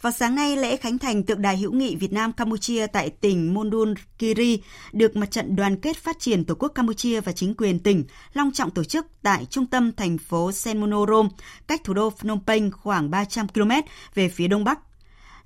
Vào sáng nay, lễ khánh thành tượng đài hữu nghị Việt Nam Campuchia tại tỉnh Mondul Kiri được Mặt trận Đoàn kết Phát triển Tổ quốc Campuchia và chính quyền tỉnh long trọng tổ chức tại trung tâm thành phố Senmonorom, cách thủ đô Phnom Penh khoảng 300 km về phía đông bắc.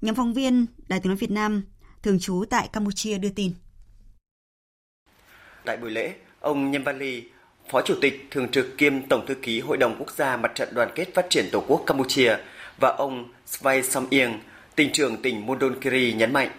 Nhóm phóng viên Đài tiếng nói Việt Nam thường trú tại Campuchia đưa tin. Tại buổi lễ, ông Nhâm Văn Ly, Phó Chủ tịch Thường trực kiêm Tổng Thư ký Hội đồng Quốc gia Mặt trận Đoàn kết Phát triển Tổ quốc Campuchia và ông Svay Samieng, tỉnh trưởng tỉnh Mondonkiri nhấn mạnh,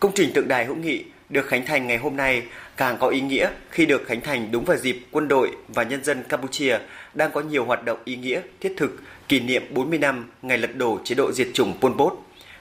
công trình tượng đài hữu nghị được khánh thành ngày hôm nay càng có ý nghĩa khi được khánh thành đúng vào dịp quân đội và nhân dân Campuchia đang có nhiều hoạt động ý nghĩa thiết thực kỷ niệm 40 năm ngày lật đổ chế độ diệt chủng Pol Pot,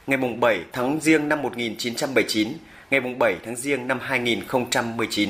ngày 7 tháng Giêng năm 1979, ngày 7 tháng Giêng năm 2019.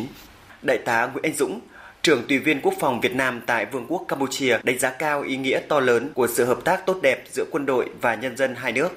Đại tá Nguyễn Anh Dũng, trưởng tùy viên quốc phòng Việt Nam tại Vương quốc Campuchia đánh giá cao ý nghĩa to lớn của sự hợp tác tốt đẹp giữa quân đội và nhân dân hai nước.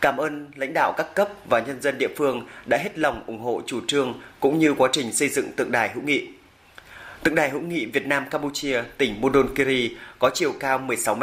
Cảm ơn lãnh đạo các cấp và nhân dân địa phương đã hết lòng ủng hộ chủ trương cũng như quá trình xây dựng tượng đài hữu nghị. Tượng đài hữu nghị Việt Nam Campuchia tỉnh Mondonkiri có chiều cao 16 m,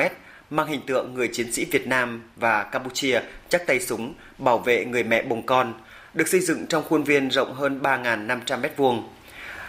mang hình tượng người chiến sĩ Việt Nam và Campuchia chắc tay súng bảo vệ người mẹ bồng con, được xây dựng trong khuôn viên rộng hơn 3.500 m2.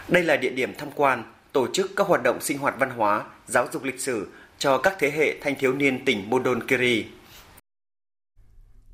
Đây là địa điểm tham quan, tổ chức các hoạt động sinh hoạt văn hóa, giáo dục lịch sử cho các thế hệ thanh thiếu niên tỉnh Mondonkiri.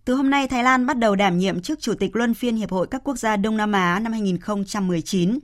Từ hôm nay, Thái Lan bắt đầu đảm nhiệm chức Chủ tịch Luân phiên Hiệp hội các quốc gia Đông Nam Á năm 2019.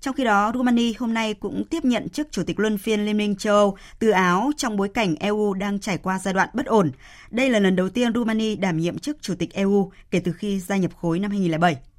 Trong khi đó, Romania hôm nay cũng tiếp nhận chức Chủ tịch Luân phiên Liên minh châu Âu từ Áo trong bối cảnh EU đang trải qua giai đoạn bất ổn. Đây là lần đầu tiên Romania đảm nhiệm chức Chủ tịch EU kể từ khi gia nhập khối năm 2007.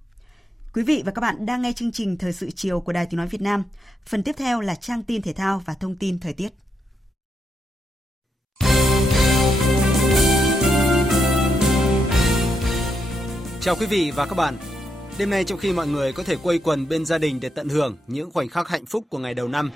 Quý vị và các bạn đang nghe chương trình Thời sự chiều của Đài Tiếng Nói Việt Nam. Phần tiếp theo là trang tin thể thao và thông tin thời tiết. Chào quý vị và các bạn. Đêm nay trong khi mọi người có thể quây quần bên gia đình để tận hưởng những khoảnh khắc hạnh phúc của ngày đầu năm,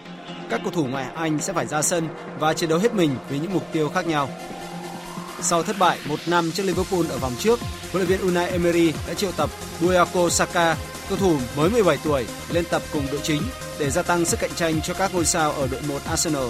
các cầu thủ ngoại Anh sẽ phải ra sân và chiến đấu hết mình vì những mục tiêu khác nhau. Sau thất bại một năm trước Liverpool ở vòng trước, huấn luyện viên Unai Emery đã triệu tập Bukayo Saka, cầu thủ mới 17 tuổi, lên tập cùng đội chính để gia tăng sức cạnh tranh cho các ngôi sao ở đội 1 Arsenal.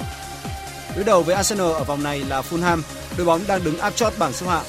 Đối đầu với Arsenal ở vòng này là Fulham, đội bóng đang đứng áp chót bảng xếp hạng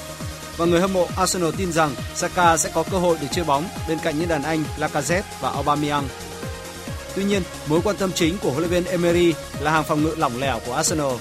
và người hâm mộ Arsenal tin rằng Saka sẽ có cơ hội để chơi bóng bên cạnh những đàn anh Lacazette và Aubameyang. Tuy nhiên, mối quan tâm chính của huấn luyện viên Emery là hàng phòng ngự lỏng lẻo của Arsenal.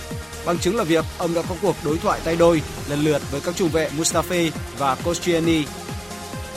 Bằng chứng là việc ông đã có cuộc đối thoại tay đôi lần lượt với các trung vệ Mustafi và Koscielny.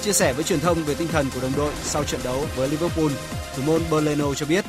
Chia sẻ với truyền thông về tinh thần của đồng đội sau trận đấu với Liverpool, thủ môn Berleno cho biết.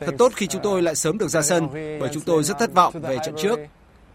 Thật tốt khi chúng tôi lại sớm được ra sân bởi chúng tôi rất thất vọng về trận trước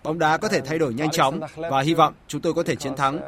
Bóng đá có thể thay đổi nhanh chóng và hy vọng chúng tôi có thể chiến thắng,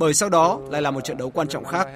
bởi sau đó lại là một trận đấu quan trọng khác.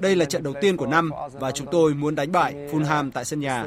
Đây là trận đầu tiên của năm và chúng tôi muốn đánh bại Fulham tại sân nhà.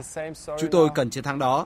Chúng tôi cần chiến thắng đó.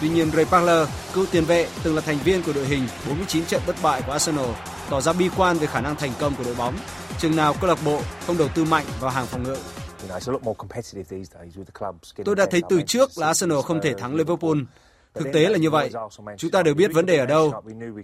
Tuy nhiên, Ray Parler, cựu tiền vệ, từng là thành viên của đội hình 49 trận bất bại của Arsenal, tỏ ra bi quan về khả năng thành công của đội bóng. Chừng nào câu lạc bộ không đầu tư mạnh vào hàng phòng ngự. Tôi đã thấy từ trước là Arsenal không thể thắng Liverpool Thực tế là như vậy. Chúng ta đều biết vấn đề ở đâu.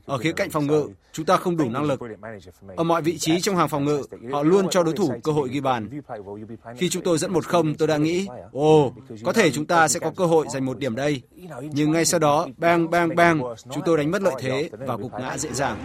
Ở khía cạnh phòng ngự, chúng ta không đủ năng lực. Ở mọi vị trí trong hàng phòng ngự, họ luôn cho đối thủ cơ hội ghi bàn. Khi chúng tôi dẫn 1-0, tôi đã nghĩ, ồ, oh, có thể chúng ta sẽ có cơ hội giành một điểm đây. Nhưng ngay sau đó, bang, bang, bang, chúng tôi đánh mất lợi thế và gục ngã dễ dàng.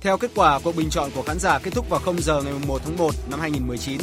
Theo kết quả cuộc bình chọn của khán giả kết thúc vào 0 giờ ngày 1 tháng 1 năm 2019,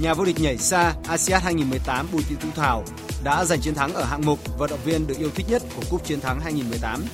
nhà vô địch nhảy xa ASEAN 2018 Bùi Thị Thu Thảo đã giành chiến thắng ở hạng mục vận động viên được yêu thích nhất của Cúp Chiến thắng 2018.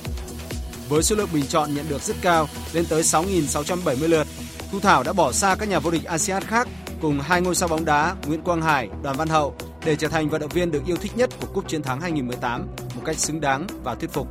Với số lượng bình chọn nhận được rất cao, lên tới 6.670 lượt, Thu Thảo đã bỏ xa các nhà vô địch ASEAN khác cùng hai ngôi sao bóng đá Nguyễn Quang Hải, Đoàn Văn Hậu để trở thành vận động viên được yêu thích nhất của Cúp Chiến thắng 2018 một cách xứng đáng và thuyết phục.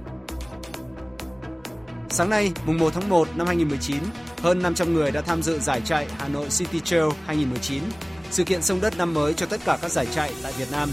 Sáng nay, mùng 1 tháng 1 năm 2019, hơn 500 người đã tham dự giải chạy Hà Nội City Trail 2019 sự kiện sông đất năm mới cho tất cả các giải chạy tại Việt Nam.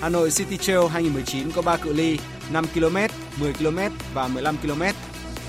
Hà Nội City Trail 2019 có 3 cự ly 5 km, 10 km và 15 km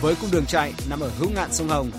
với cung đường chạy nằm ở hữu ngạn sông Hồng.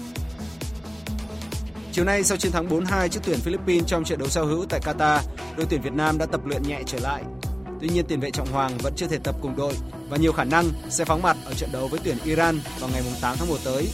Chiều nay sau chiến thắng 4-2 trước tuyển Philippines trong trận đấu giao hữu tại Qatar, đội tuyển Việt Nam đã tập luyện nhẹ trở lại. Tuy nhiên tiền vệ Trọng Hoàng vẫn chưa thể tập cùng đội và nhiều khả năng sẽ phóng mặt ở trận đấu với tuyển Iran vào ngày 8 tháng 1 tới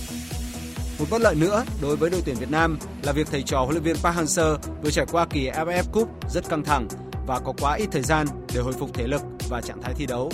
một bất lợi nữa đối với đội tuyển Việt Nam là việc thầy trò huấn luyện viên Park Hang-seo vừa trải qua kỳ AFF Cup rất căng thẳng và có quá ít thời gian để hồi phục thể lực. và trạng thái thi đấu.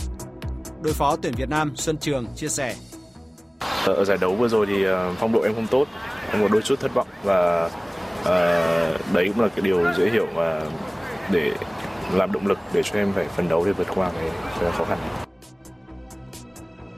Đối phó tuyển Việt Nam Xuân Trường chia sẻ. Ở giải đấu vừa rồi thì ờ, phong độ em không tốt, em có đôi chút thất vọng và uh, đấy cũng là cái điều dễ hiểu và để làm động lực để cho em phải phấn đấu để vượt qua cái, cái khó khăn này.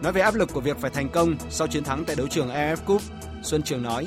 Nói về áp lực của việc phải thành công sau chiến thắng tại đấu trường AF Cup, Xuân Trường nói.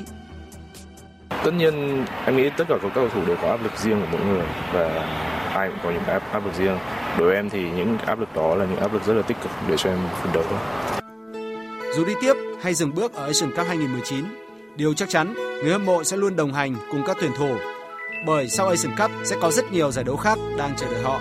Tất nhiên em nghĩ tất cả các cầu thủ đều có áp lực riêng của mỗi người và ai cũng có những áp, áp lực riêng. Đối với em thì những áp lực đó là những áp lực rất là tích cực để cho em phấn đấu. Dù đi tiếp hay dừng bước ở Asian Cup 2019, điều chắc chắn người hâm mộ sẽ luôn đồng hành cùng các tuyển thủ bởi sau Asian Cup sẽ có rất nhiều giải đấu khác đang chờ đợi họ.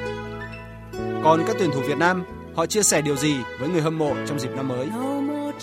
Còn các tuyển thủ Việt Nam, họ chia sẻ điều gì với người hâm mộ trong dịp năm mới?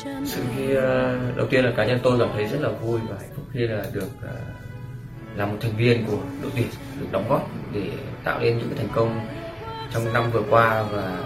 Sự khi ờ, đầu tiên là cá nhân tôi cảm thấy rất là vui và hạnh phúc khi là được ờ, là một thành viên của đội tuyển được đóng góp để tạo nên những thành công trong năm vừa qua và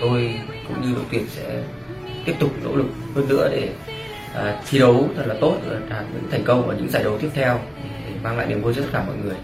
tôi cũng như đội tuyển sẽ tiếp tục nỗ lực hơn nữa để ờ, thi đấu thật là tốt và đạt những thành công ở những giải đấu tiếp theo để mang lại niềm vui cho tất cả mọi người.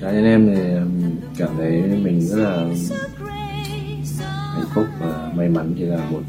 Cá nhân em thì cảm thấy mình rất là hạnh phúc và may mắn khi là một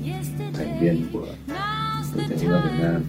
thành viên của đội tuyển bóng Việt Nam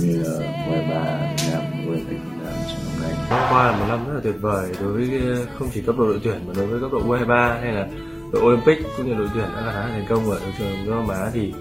như là U23 Việt Nam, U23 Việt Nam trong năm nay. Năm qua là một năm rất là tuyệt vời đối với ờ, không chỉ cấp độ đội tuyển mà đối với cấp độ U23 hay là đội Olympic cũng như đội tuyển đã là thành công ở trường Đông Nam Á thì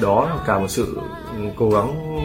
đó là cả một sự ừ, cố gắng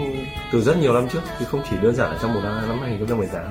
từ rất nhiều năm trước chứ không chỉ đơn giản là trong một năm năm 2018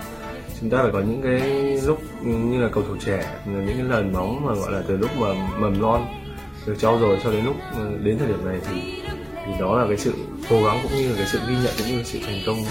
chúng ta phải có những cái lúc như là cầu thủ trẻ những cái lần bóng mà gọi là từ lúc mà mầm non được trao rồi cho đến lúc ừ, đến thời điểm này thì thì đó là cái sự cố gắng cũng như là cái sự ghi nhận cũng như là sự thành công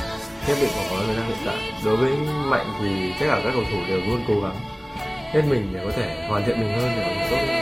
nhất định của bóng Việt Nam hiện tại. Đối với mạnh thì tất cả các cầu thủ đều luôn cố gắng hết mình để có thể hoàn thiện mình hơn để có tốt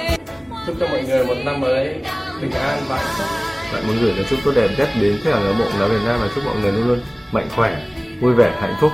chúc cho mọi người một năm mới bình an và hạnh phúc. Bạn muốn gửi lời chúc tốt đẹp nhất đến tất cả người hâm mộ bóng đá Việt Nam và chúc mọi người luôn luôn mạnh khỏe vui vẻ hạnh phúc.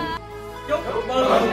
Chúc mừng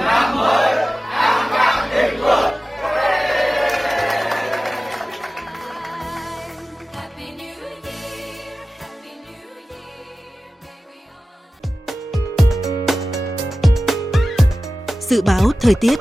thời tiết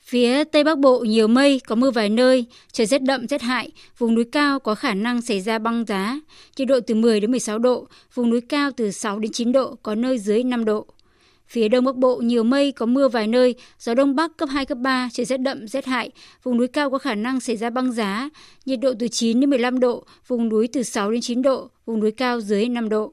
Phía Tây Bắc Bộ nhiều mây, có mưa vài nơi, trời rét đậm rét hại, vùng núi cao có khả năng xảy ra băng giá, nhiệt độ từ 10 đến 16 độ, vùng núi cao từ 6 đến 9 độ, có nơi dưới 5 độ. Phía Đông Bắc Bộ nhiều mây, có mưa vài nơi, gió Đông Bắc cấp 2, cấp 3, trời rét đậm, rét hại, vùng núi cao có khả năng xảy ra băng giá, nhiệt độ từ 9 đến 15 độ, vùng núi từ 6 đến 9 độ, vùng núi cao dưới 5 độ.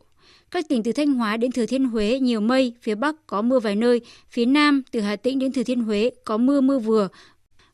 Các tỉnh từ Thanh Hóa đến Thừa Thiên Huế nhiều mây, phía Bắc có mưa vài nơi, phía Nam từ Hà Tĩnh đến Thừa Thiên Huế có mưa mưa vừa,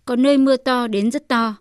có nơi mưa to đến rất to.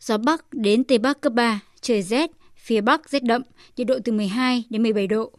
Gió Bắc đến Tây Bắc cấp 3, trời rét, phía Bắc rét đậm, nhiệt độ từ 12 đến 17 độ.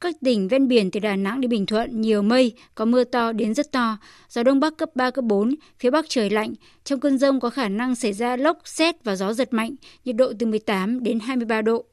Các tỉnh ven biển từ Đà Nẵng đến Bình Thuận nhiều mây, có mưa to đến rất to, gió Đông Bắc cấp 3, cấp 4, phía Bắc trời lạnh. Trong cơn rông có khả năng xảy ra lốc, xét và gió giật mạnh, nhiệt độ từ 18 đến 23 độ.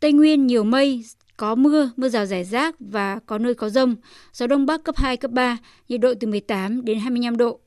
Tây Nguyên nhiều mây, có mưa, mưa rào rải rác và có nơi có rông. Gió Đông Bắc cấp 2, cấp 3, nhiệt độ từ 18 đến 25 độ.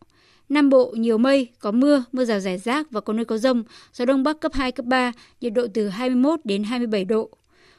Nam Bộ nhiều mây, có mưa, mưa rào rải rác và có nơi có rông. Gió Đông Bắc cấp 2, cấp 3, nhiệt độ từ 21 đến 27 độ.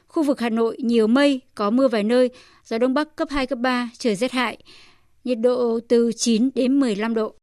Khu vực Hà Nội nhiều mây, có mưa vài nơi, gió Đông Bắc cấp 2, cấp 3, trời rét hại. Nhiệt độ từ 9 đến 15 độ.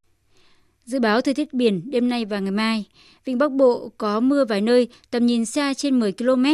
Dự báo thời tiết biển đêm nay và ngày mai. Vịnh Bắc Bộ có mưa vài nơi, tầm nhìn xa trên 10 km,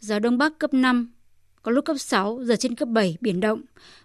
gió Đông Bắc cấp 5, có lúc cấp 6, giật trên cấp 7, biển động.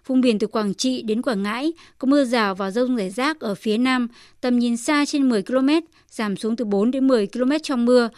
Vùng biển từ Quảng Trị đến Quảng Ngãi có mưa rào và rông rải rác ở phía Nam, tầm nhìn xa trên 10 km, giảm xuống từ 4 đến 10 km trong mưa.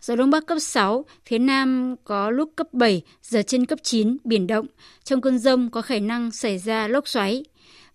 Gió Đông Bắc cấp 6, phía Nam có lúc cấp 7, giật trên cấp 9, biển động. Trong cơn rông có khả năng xảy ra lốc xoáy.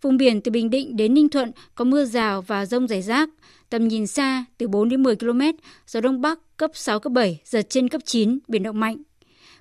Vùng biển từ Bình Định đến Ninh Thuận có mưa rào và rông rải rác. Tầm nhìn xa từ 4 đến 10 km, gió Đông Bắc cấp 6, cấp 7, giật trên cấp 9, biển động mạnh.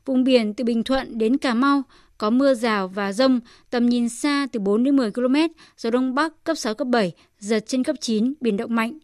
Vùng biển từ Bình Thuận đến Cà Mau có mưa rào và rông, tầm nhìn xa từ 4 đến 10 km, gió Đông Bắc cấp 6, cấp 7, giật trên cấp 9, biển động mạnh.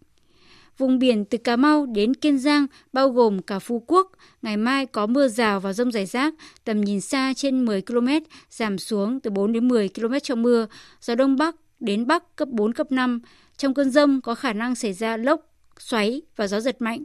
Vùng biển từ Cà Mau đến Kiên Giang, bao gồm cả Phú Quốc, ngày mai có mưa rào và rông rải rác, tầm nhìn xa trên 10 km, giảm xuống từ 4 đến 10 km trong mưa, gió Đông Bắc đến Bắc cấp 4, cấp 5. Trong cơn rông có khả năng xảy ra lốc, xoáy và gió giật mạnh.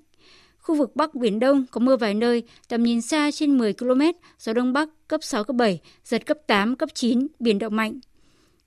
Khu vực Bắc Biển Đông có mưa vài nơi, tầm nhìn xa trên 10 km, gió Đông Bắc cấp 6, cấp 7, giật cấp 8, cấp 9, biển động mạnh.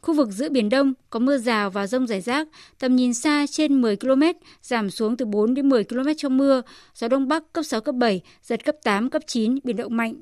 Khu vực giữa Biển Đông có mưa rào và rông rải rác, tầm nhìn xa trên 10 km, giảm xuống từ 4 đến 10 km trong mưa, gió Đông Bắc cấp 6, cấp 7, giật cấp 8, cấp 9, biển động mạnh.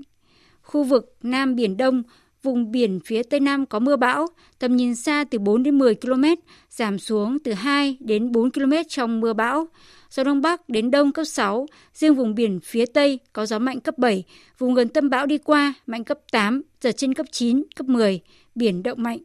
Khu vực Nam Biển Đông, vùng biển phía Tây Nam có mưa bão, tầm nhìn xa từ 4 đến 10 km, giảm xuống từ 2 đến 4 km trong mưa bão. Gió Đông Bắc đến Đông cấp 6, riêng vùng biển phía Tây có gió mạnh cấp 7, vùng gần tâm bão đi qua mạnh cấp 8, giật trên cấp 9, cấp 10, biển động mạnh.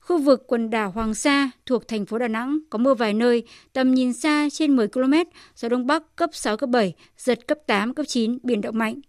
Khu vực quần đảo Hoàng Sa thuộc thành phố Đà Nẵng có mưa vài nơi, tầm nhìn xa trên 10 km, gió Đông Bắc cấp 6, cấp 7, giật cấp 8, cấp 9, biển động mạnh.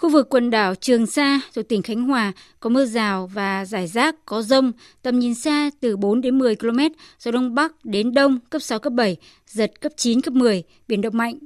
Khu vực quần đảo Trường Sa thuộc tỉnh Khánh Hòa có mưa rào và rải rác có rông, tầm nhìn xa từ 4 đến 10 km, gió Đông Bắc đến Đông cấp 6, cấp 7, giật cấp 9, cấp 10, biển động mạnh.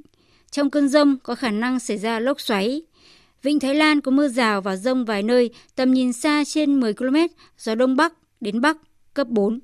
Trong cơn rông có khả năng xảy ra lốc xoáy. Vịnh Thái Lan có mưa rào và rông vài nơi, tầm nhìn xa trên 10 km, gió Đông Bắc đến Bắc cấp 4.